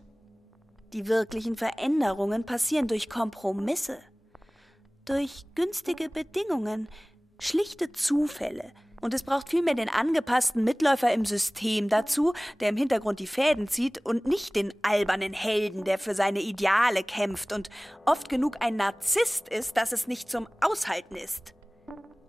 Die wirklichen Veränderungen passieren durch Kompromisse, durch günstige Bedingungen, schlichte Zufälle. Und es braucht vielmehr den angepassten Mitläufer im System dazu, der im Hintergrund die Fäden zieht und nicht den albernen Helden, der für seine Ideale kämpft und oft genug ein Narzisst ist, dass es nicht zum Aushalten ist.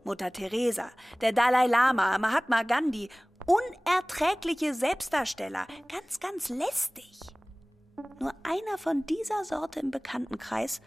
Mutter Teresa, der Dalai Lama, Mahatma Gandhi, unerträgliche Selbstdarsteller, ganz, ganz lästig. Nur einer von dieser Sorte im Bekanntenkreis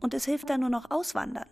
und es hilft dann nur noch auswandern.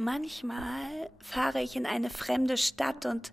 Manchmal fahre ich in eine fremde Stadt und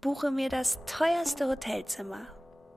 buche mir das teuerste Hotelzimmer.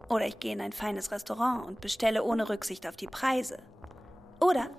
Oder ich gehe in ein feines Restaurant und bestelle ohne Rücksicht auf die Preise. Oder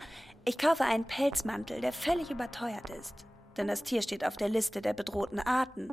ich kaufe einen Pelzmantel, der völlig überteuert ist, denn das Tier steht auf der Liste der bedrohten Arten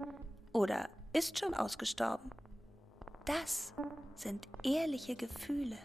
oder ist schon ausgestorben. Das sind ehrliche Gefühle.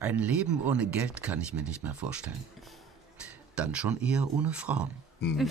Ein Leben ohne Geld kann ich mir nicht mehr vorstellen. Dann schon eher ohne Frauen. Hm.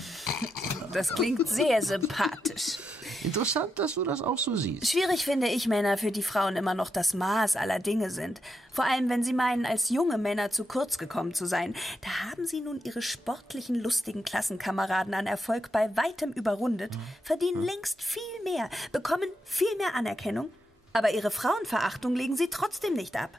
Das klingt sehr sympathisch. Interessant, dass du das auch so siehst. Schwierig finde ich Männer, für die Frauen immer noch das Maß aller Dinge sind. Vor allem, wenn sie meinen, als junge Männer zu kurz gekommen zu sein. Da haben sie nun ihre sportlichen, lustigen Klassenkameraden an Erfolg bei weitem überrundet, verdienen längst viel mehr, bekommen viel mehr Anerkennung, aber ihre Frauenverachtung legen sie trotzdem nicht ab.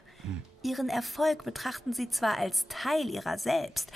Ihren Erfolg betrachten sie zwar als Teil ihrer selbst,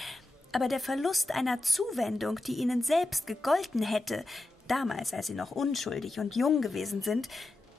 aber der Verlust einer Zuwendung, die ihnen selbst gegolten hätte, damals, als sie noch unschuldig und jung gewesen sind,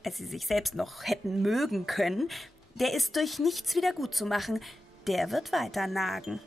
als sie sich selbst noch hätten mögen können, der ist durch nichts wieder gut zu machen, der wird weiter nagen.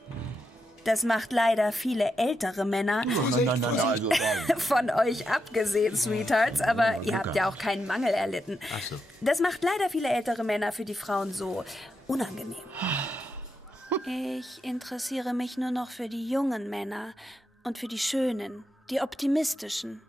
Das macht leider viele ältere Männer. Nein, nein, nein, also, von euch abgesehen, Sweethearts, aber ihr habt ja auch keinen Mangel erlitten. Das macht leider viele ältere Männer für die Frauen so unangenehm. Ich interessiere mich nur noch für die jungen Männer und für die schönen, die optimistischen.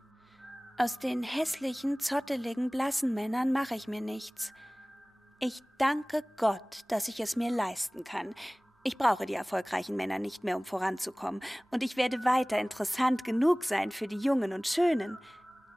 Aus den hässlichen, zotteligen, blassen Männern mache ich mir nichts. Ich danke Gott, dass ich es mir leisten kann. Ich brauche die erfolgreichen Männer nicht mehr, um voranzukommen, und ich werde weiter interessant genug sein für die Jungen und Schönen,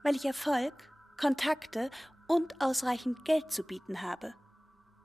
weil ich Erfolg, Kontakte und ausreichend Geld zu bieten habe.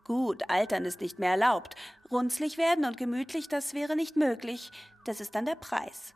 Gut, altern ist nicht mehr erlaubt. Runzlig werden und gemütlich, das wäre nicht möglich. Das ist dann der Preis.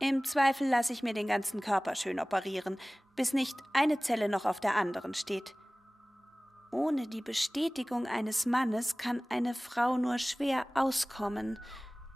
Im Zweifel lasse ich mir den ganzen Körper schön operieren, bis nicht eine Zelle noch auf der anderen steht. Ohne die Bestätigung eines Mannes kann eine Frau nur schwer auskommen.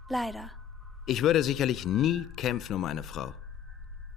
Leider. Ich würde sicherlich nie kämpfen um eine Frau.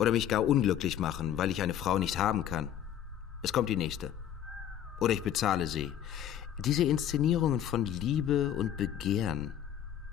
Oder mich gar unglücklich machen, weil ich eine Frau nicht haben kann. Es kommt die nächste. Oder ich bezahle sie. Diese Inszenierungen von Liebe und Begehren,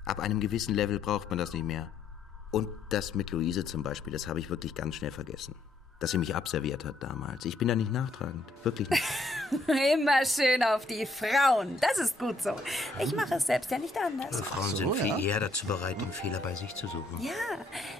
ab einem gewissen Level braucht man das nicht mehr. Und das mit Luise zum Beispiel, das habe ich wirklich ganz schnell vergessen. Dass sie mich abserviert hat damals. Ich bin da nicht nachtragend. Wirklich nicht. Immer schön auf die Frauen. Das ist gut so. Ich mache es selbst ja nicht anders. Frauen so, sind viel ja. eher dazu bereit, den Fehler bei sich zu suchen. Ja,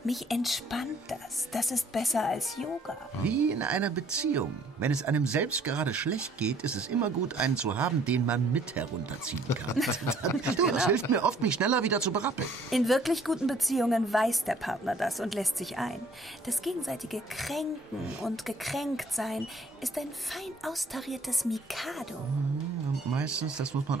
mich entspannt das. Das ist besser als Yoga. Wie in einer Beziehung. Wenn es einem selbst gerade schlecht geht, ist es immer gut, einen zu haben, den man mit herunterziehen kann. du, das hilft mir oft, mich schneller wieder zu berappeln. In wirklich guten Beziehungen weiß der Partner das und lässt sich ein. Das gegenseitige Kränken und Gekränktsein ist ein fein austariertes Mikado. Und meistens, das muss man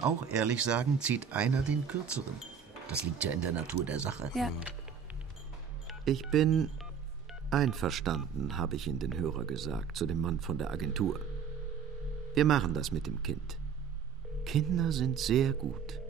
auch ehrlich sagen, zieht einer den kürzeren. Das liegt ja in der Natur der Sache. Ja. Ich bin einverstanden, habe ich in den Hörer gesagt, zu dem Mann von der Agentur. Wir machen das mit dem Kind. Kinder sind sehr gut.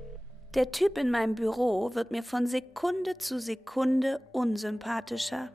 Der Typ in meinem Büro wird mir von Sekunde zu Sekunde unsympathischer.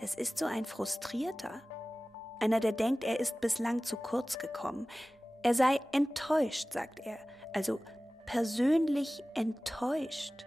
Das ist so ein Frustrierter. Einer, der denkt, er ist bislang zu kurz gekommen. Er sei enttäuscht, sagt er. Also persönlich enttäuscht.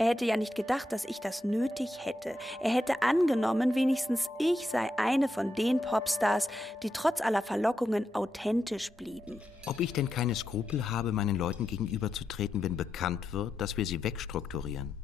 Er hätte ja nicht gedacht, dass ich das nötig hätte. Er hätte angenommen, wenigstens ich sei eine von den Popstars, die trotz aller Verlockungen authentisch blieben. Ob ich denn keine Skrupel habe, meinen Leuten gegenüberzutreten, wenn bekannt wird, dass wir sie wegstrukturieren?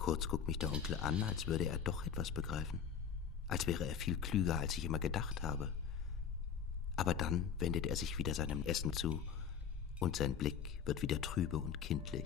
Kurz guckt mich der Onkel an, als würde er doch etwas begreifen. Als wäre er viel klüger, als ich immer gedacht habe. Aber dann wendet er sich wieder seinem Essen zu und sein Blick wird wieder trübe und kindlich.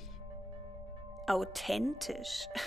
Authentisch.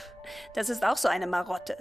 Das ist auch so eine Marotte.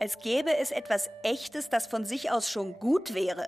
Als gäbe es etwas Echtes, das von sich aus schon gut wäre.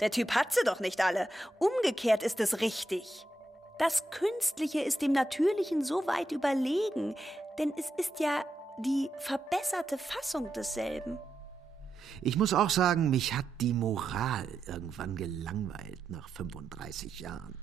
Der Typ hat sie doch nicht alle. Umgekehrt ist es richtig. Das Künstliche ist dem Natürlichen so weit überlegen, denn es ist ja die verbesserte Fassung desselben. Ich muss auch sagen, mich hat die Moral irgendwann gelangweilt nach 35 Jahren.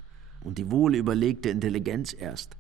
Und die wohlüberlegte Intelligenz erst.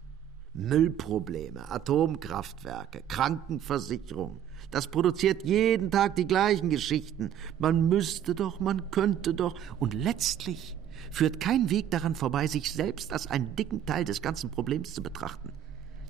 Müllprobleme, Atomkraftwerke, Krankenversicherung. Das produziert jeden Tag die gleichen Geschichten. Man müsste doch, man könnte doch. Und letztlich führt kein Weg daran vorbei, sich selbst als einen dicken Teil des ganzen Problems zu betrachten.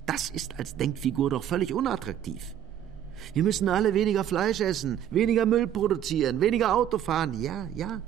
Das ist als Denkfigur doch völlig unattraktiv. Wir müssen alle weniger Fleisch essen, weniger Müll produzieren, weniger Auto fahren. Ja, ja.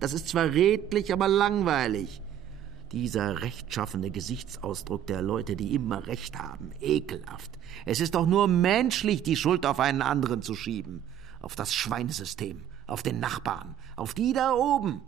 Das ist zwar redlich, aber langweilig. Dieser rechtschaffene Gesichtsausdruck der Leute, die immer Recht haben. Ekelhaft. Es ist doch nur menschlich, die Schuld auf einen anderen zu schieben. Auf das Schweinesystem, auf den Nachbarn, auf die da oben.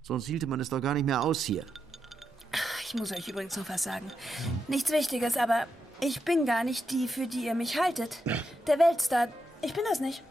Sonst hielte man es doch gar nicht mehr aus hier. Ich muss euch übrigens noch was sagen. Nichts Wichtiges, aber ich bin gar nicht die, für die ihr mich haltet. Der Weltstar. Ich bin das nicht.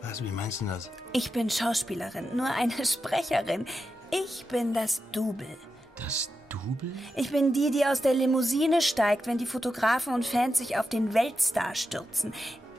Was, wie meinst du das? Ich bin Schauspielerin, nur eine Sprecherin. Ich bin das Double. Das Double? Ich bin die, die aus der Limousine steigt, wenn die Fotografen und Fans sich auf den Weltstar stürzen.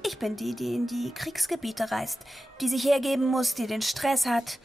Ich bin die, die in die Kriegsgebiete reist, die sich hergeben muss, die den Stress hat.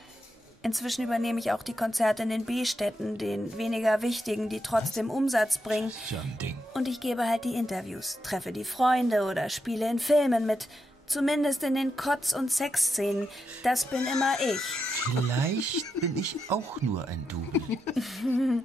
Inzwischen übernehme ich auch die Konzerte in den B-Städten, den weniger wichtigen, die trotzdem Umsatz bringen. So ein Ding. Und ich gebe halt die Interviews, treffe die Freunde oder spiele in Filmen mit. Zumindest in den Kotz- und Sexszenen. Das bin immer ich. Vielleicht bin ich auch nur ein Double.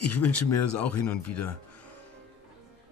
Ich wünsche mir das auch hin und wieder.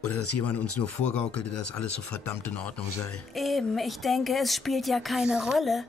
Oder dass jemand uns nur vorgaukelte, dass alles so verdammt in Ordnung sei. Eben, ich denke, es spielt ja keine Rolle.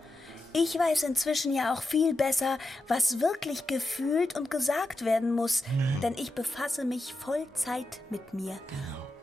Ich weiß inzwischen ja auch viel besser, was wirklich gefühlt und gesagt werden muss, denn ich befasse mich Vollzeit mit mir.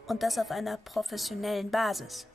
Und das auf einer professionellen Basis.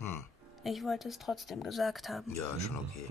Ich wollte es trotzdem gesagt haben. Ja, schon okay.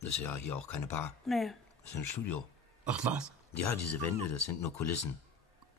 Das ist ja hier auch keine Bar. Nee. Das ist ein Studio. Ach was? Ja, diese Wände, das sind nur Kulissen.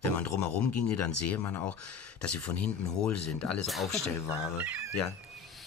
Wenn man drumherum ginge, dann sehe man auch, dass sie von hinten hohl sind. Alles Aufstellware. ja,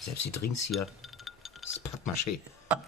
selbst die Drinks hier. Das ist Pappmaché.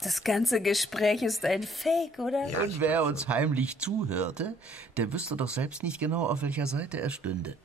Das ganze Gespräch ist ein Fake, oder? Ja, Und wer uns heimlich zuhörte, der wüsste doch selbst nicht genau, auf welcher Seite er stünde.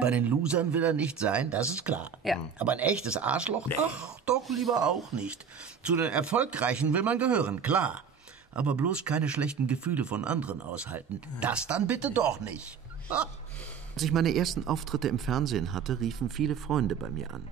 Bei den Losern will er nicht sein, das ist klar. Ja. Aber ein echtes Arschloch? Ach, doch lieber auch nicht. Zu den Erfolgreichen will man gehören, klar. Aber bloß keine schlechten Gefühle von anderen aushalten. Das dann bitte doch nicht. Als ich meine ersten Auftritte im Fernsehen hatte, riefen viele Freunde bei mir an.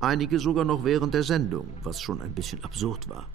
Einige sogar noch während der Sendung, was schon ein bisschen absurd war.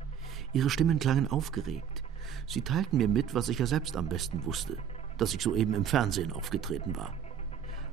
Ihre Stimmen klangen aufgeregt. Sie teilten mir mit, was ich ja selbst am besten wusste, dass ich soeben im Fernsehen aufgetreten war.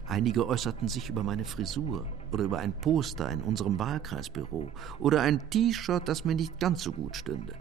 Einige äußerten sich über meine Frisur oder über ein Poster in unserem Wahlkreisbüro oder ein T-Shirt, das mir nicht ganz so gut stünde.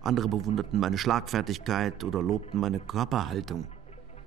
Andere bewunderten meine Schlagfertigkeit oder lobten meine Körperhaltung.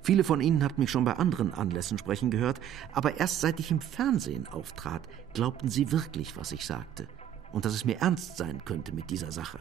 Viele von ihnen hatten mich schon bei anderen Anlässen sprechen gehört, aber erst seit ich im Fernsehen auftrat, glaubten sie wirklich, was ich sagte und dass es mir ernst sein könnte mit dieser Sache.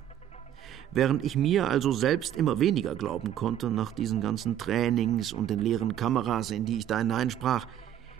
Während ich mir also selbst immer weniger glauben konnte nach diesen ganzen Trainings und den leeren Kameras, in die ich da hineinsprach,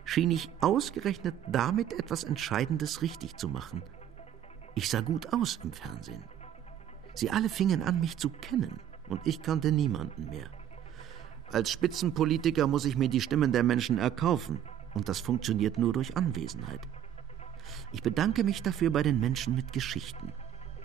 schien ich ausgerechnet damit etwas Entscheidendes richtig zu machen. Ich sah gut aus im Fernsehen. Sie alle fingen an, mich zu kennen, und ich kannte niemanden mehr. Als Spitzenpolitiker muss ich mir die Stimmen der Menschen erkaufen, und das funktioniert nur durch Anwesenheit. Ich bedanke mich dafür bei den Menschen mit Geschichten.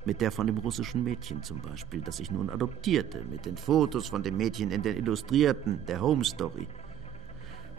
Mit der von dem russischen Mädchen zum Beispiel, das ich nun adoptierte, mit den Fotos von dem Mädchen in den Illustrierten, der Home Story.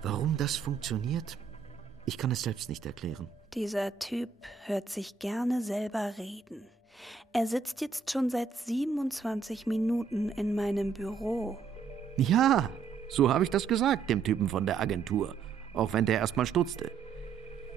Warum das funktioniert? Ich kann es selbst nicht erklären. Dieser Typ hört sich gerne selber reden. Er sitzt jetzt schon seit 27 Minuten in meinem Büro. Ja, so habe ich das gesagt, dem Typen von der Agentur, auch wenn der erstmal stutzte.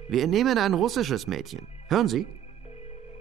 Wir nehmen ein russisches Mädchen. Hören Sie?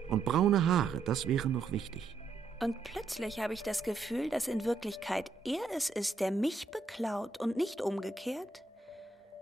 Und braune Haare, das wäre noch wichtig. Und plötzlich habe ich das Gefühl, dass in Wirklichkeit er es ist, der mich beklaut und nicht umgekehrt.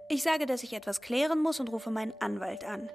Ich sage, dass ich etwas klären muss und rufe meinen Anwalt an.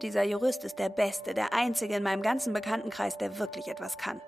Dieser Jurist ist der Beste, der Einzige in meinem ganzen Bekanntenkreis, der wirklich etwas kann.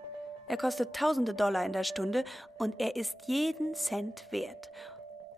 Er kostet tausende Dollar in der Stunde und er ist jeden Cent wert.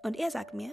Und er sagt mir,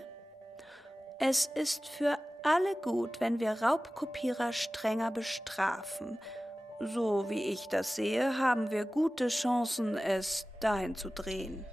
es ist für alle gut, wenn wir Raubkopierer strenger bestrafen. So wie ich das sehe, haben wir gute Chancen, es dahin zu drehen.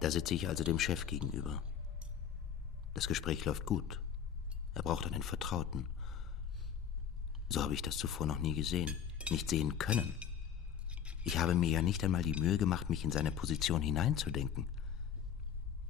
Da sitze ich also dem Chef gegenüber. Das Gespräch läuft gut. Er braucht einen Vertrauten. So habe ich das zuvor noch nie gesehen, nicht sehen können. Ich habe mir ja nicht einmal die Mühe gemacht, mich in seine Position hineinzudenken.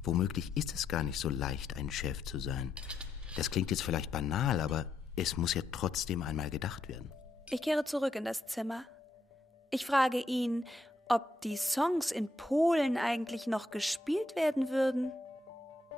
Womöglich ist es gar nicht so leicht, ein Chef zu sein. Das klingt jetzt vielleicht banal, aber es muss ja trotzdem einmal gedacht werden. Ich kehre zurück in das Zimmer. Ich frage ihn, ob die Songs in Polen eigentlich noch gespielt werden würden.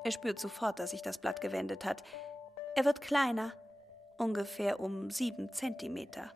Er spürt sofort, dass sich das Blatt gewendet hat. Er wird kleiner, ungefähr um sieben Zentimeter.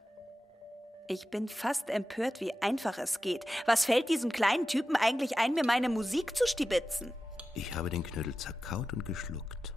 Ich bin fast empört, wie einfach es geht. Was fällt diesem kleinen Typen eigentlich ein, mir meine Musik zu stibitzen? Ich habe den Knödel zerkaut und geschluckt.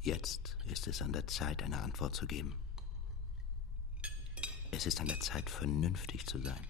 Jetzt ist es an der Zeit, eine Antwort zu geben. Es ist an der Zeit, vernünftig zu sein.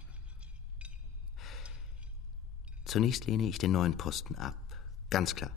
Zunächst lehne ich den neuen Posten ab, ganz klar.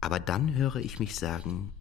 Aber dann höre ich mich sagen,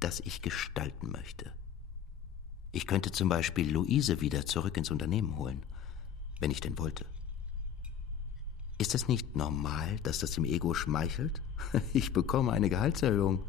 dass ich gestalten möchte. Ich könnte zum Beispiel Luise wieder zurück ins Unternehmen holen, wenn ich denn wollte. Ist es nicht normal, dass das dem Ego schmeichelt? Ich bekomme eine Gehaltserhöhung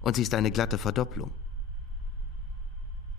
und sie ist eine glatte Verdopplung.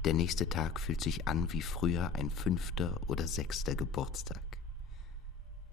Der nächste Tag fühlt sich an wie früher ein fünfter oder sechster Geburtstag.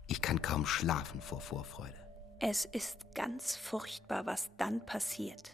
Ich kann kaum schlafen vor Vorfreude. Es ist ganz furchtbar, was dann passiert.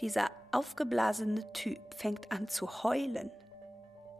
Dieser aufgeblasene Typ fängt an zu heulen.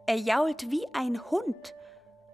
Er jault wie ein Hund.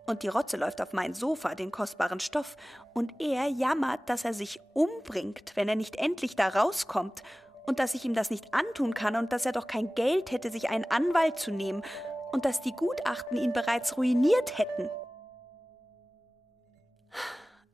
Und die Rotze läuft auf mein Sofa, den kostbaren Stoff, und er jammert, dass er sich umbringt, wenn er nicht endlich da rauskommt und dass ich ihm das nicht antun kann und dass er doch kein Geld hätte, sich einen Anwalt zu nehmen und dass die Gutachten ihn bereits ruiniert hätten.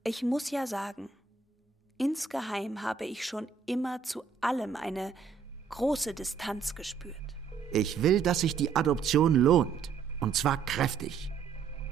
Ich muss ja sagen, insgeheim habe ich schon immer zu allem eine große Distanz gespürt. Ich will, dass sich die Adoption lohnt. Und zwar kräftig.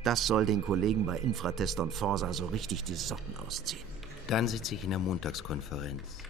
Das soll den Kollegen bei Infratest und Forsa so richtig die Socken ausziehen. Dann sitze ich in der Montagskonferenz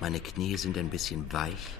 meine Knie sind ein bisschen weich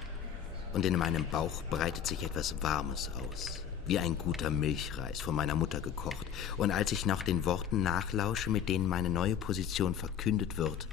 und in meinem Bauch breitet sich etwas Warmes aus, wie ein guter Milchreis von meiner Mutter gekocht. Und als ich nach den Worten nachlausche, mit denen meine neue Position verkündet wird,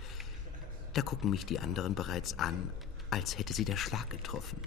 da gucken mich die anderen bereits an, als hätte sie der Schlag getroffen.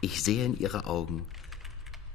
Ich sehe in ihre Augen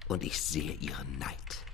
und ich sehe ihren Neid.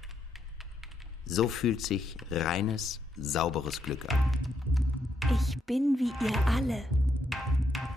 So fühlt sich reines, sauberes Glück an. Ich bin wie ihr alle.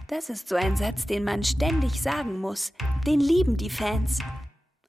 Das ist so ein Satz, den man ständig sagen muss. Den lieben die Fans.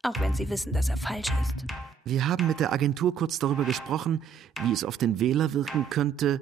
Auch wenn sie wissen, dass er falsch ist. Wir haben mit der Agentur kurz darüber gesprochen, wie es auf den Wähler wirken könnte,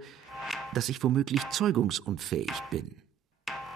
dass ich womöglich zeugungsunfähig bin.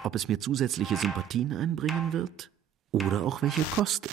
ob es mir zusätzliche Sympathien einbringen wird oder auch welche kostet.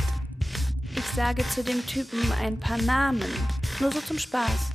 Ich sage zu dem Typen ein paar Namen, nur so zum Spaß.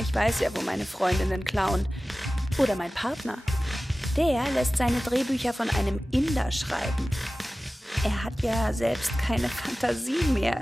Ich weiß ja, wo meine Freundinnen klauen. Oder mein Partner. Der lässt seine Drehbücher von einem Inder schreiben. Er hat ja selbst keine Fantasie mehr.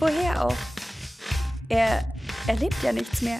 Woher auch? Er erlebt ja nichts mehr.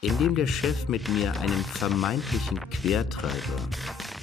Indem der Chef mit mir einen vermeintlichen Quertreiber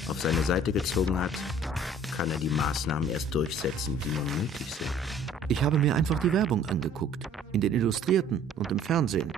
auf seine Seite gezogen hat, kann er die Maßnahmen erst durchsetzen, die nun nötig sind. Ich habe mir einfach die Werbung angeguckt. In den Illustrierten und im Fernsehen.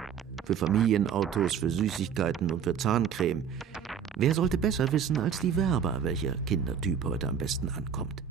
Für Familienautos, für Süßigkeiten und für Zahncreme. Wer sollte besser wissen als die Werber, welcher Kindertyp heute am besten ankommt?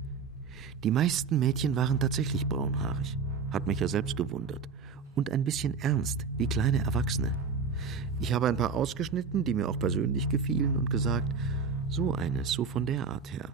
Die meisten Mädchen waren tatsächlich braunhaarig. Hat mich ja selbst gewundert. Und ein bisschen ernst, wie kleine Erwachsene. Ich habe ein paar ausgeschnitten, die mir auch persönlich gefielen, und gesagt, so eines, so von der Art her.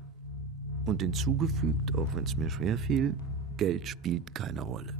Und hinzugefügt, auch wenn es mir schwer fiel, Geld spielt keine Rolle.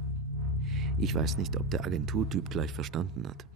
Ich weiß nicht, ob der Agenturtyp gleich verstanden hat.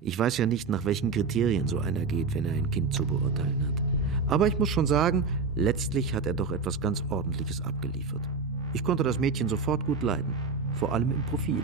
Ich weiß ja nicht, nach welchen Kriterien so einer geht, wenn er ein Kind zu beurteilen hat. Aber ich muss schon sagen, letztlich hat er doch etwas ganz Ordentliches abgeliefert. Ich konnte das Mädchen sofort gut leiden, vor allem im Profil.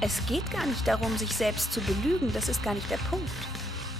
Es geht gar nicht darum, sich selbst zu belügen, das ist gar nicht der Punkt.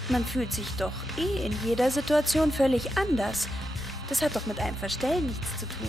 Man fühlt sich doch eh in jeder Situation völlig anders. Das hat doch mit einem Verstellen nichts zu tun.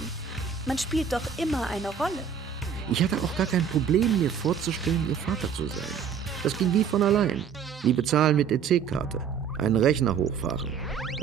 Man spielt doch immer eine Rolle. Ich hatte auch gar kein Problem, mir vorzustellen, ihr Vater zu sein. Das ging wie von allein. Wie bezahlen mit EC-Karte, einen Rechner hochfahren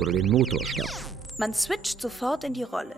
oder den Motor starten. Man switcht sofort in die Rolle.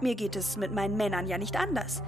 Mir geht es mit meinen Männern ja nicht anders.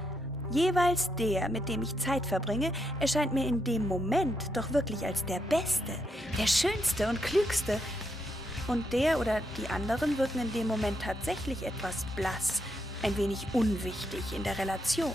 Jeweils der, mit dem ich Zeit verbringe, erscheint mir in dem Moment doch wirklich als der Beste, der Schönste und Klügste. Und der oder die anderen wirken in dem Moment tatsächlich etwas blass, ein wenig unwichtig in der Relation.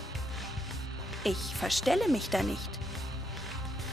Ich verstelle mich da nicht.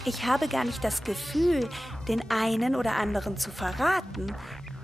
Ich habe gar nicht das Gefühl, den einen oder anderen zu verraten.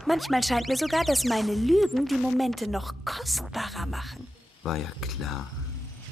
Manchmal scheint mir sogar, dass meine Lügen die Momente noch kostbarer machen. War ja klar,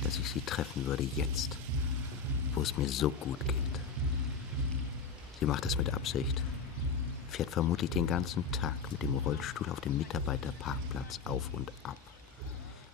dass ich sie treffen würde jetzt, wo es mir so gut geht. Sie macht das mit Absicht. Fährt vermutlich den ganzen Tag mit dem Rollstuhl auf dem Mitarbeiterparkplatz auf und ab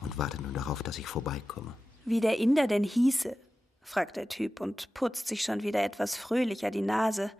und wartet nur darauf, dass ich vorbeikomme. Wie der Inder denn hieße, fragt der Typ und putzt sich schon wieder etwas fröhlicher die Nase.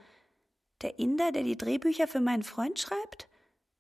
Der Inder, der die Drehbücher für meinen Freund schreibt?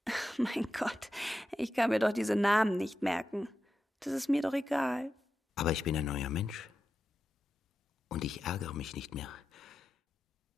Mein Gott, ich kann mir doch diese Namen nicht merken. Das ist mir doch egal. Aber ich bin ein neuer Mensch. Und ich ärgere mich nicht mehr.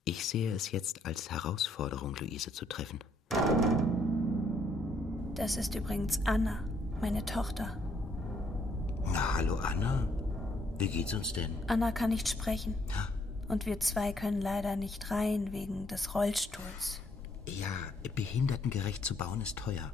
Ich sehe es jetzt als Herausforderung, Luise zu treffen. Das ist übrigens Anna, meine Tochter. Na, hallo Anna. Wie geht's uns denn? Anna kann nicht sprechen. Und wir zwei können leider nicht rein wegen des Rollstuhls. Ja, behindertengerecht zu bauen ist teuer.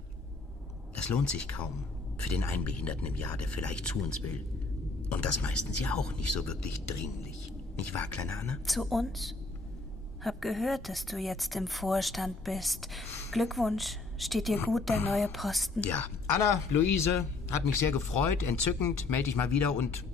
Das lohnt sich kaum für den einen Behinderten im Jahr, der vielleicht zu uns will. Und das meistens ja auch nicht so wirklich dringlich. Nicht wahr, kleine Anna? Zu uns? Hab gehört, dass du jetzt im Vorstand bist. Glückwunsch. Steht dir gut der neue Posten? Ja. Anna, Luise, hat mich sehr gefreut. Entzückend. Melde dich mal wieder und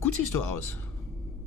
gut siehst du aus.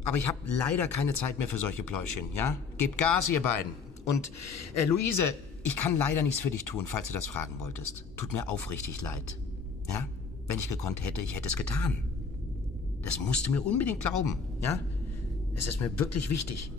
Aber ich habe leider keine Zeit mehr für solche Pläuschen, ja? Gebt Gas, ihr beiden. Und, äh, Luise, ich kann leider nichts für dich tun, falls du das fragen wolltest. Tut mir aufrichtig leid. Ja? Wenn ich gekonnt hätte, ich hätte es getan. Das musst du mir unbedingt glauben, ja? Es ist mir wirklich wichtig.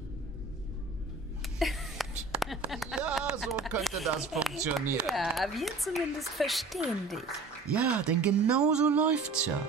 Ja, so könnte das funktionieren. Ja, wir zumindest verstehen dich. Ja, denn genau so läuft's ja.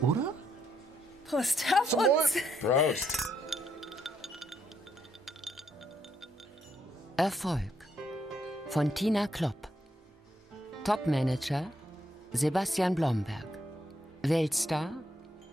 Oder? Prost auf uns. Prost. Erfolg von Tina Klopp. Topmanager Sebastian Blomberg. Weltstar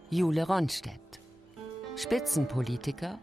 Jule Ronstedt. Spitzenpolitiker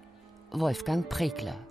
Wolfgang Pregler.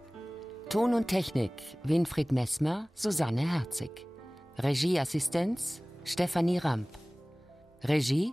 Ton und Technik Winfried Messmer, Susanne Herzig. Regieassistenz Stefanie Ramp. Regie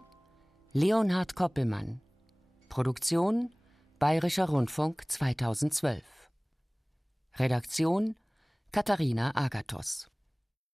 Leonhard Koppelmann. Produktion Bayerischer Rundfunk 2012. Redaktion Katharina Agathos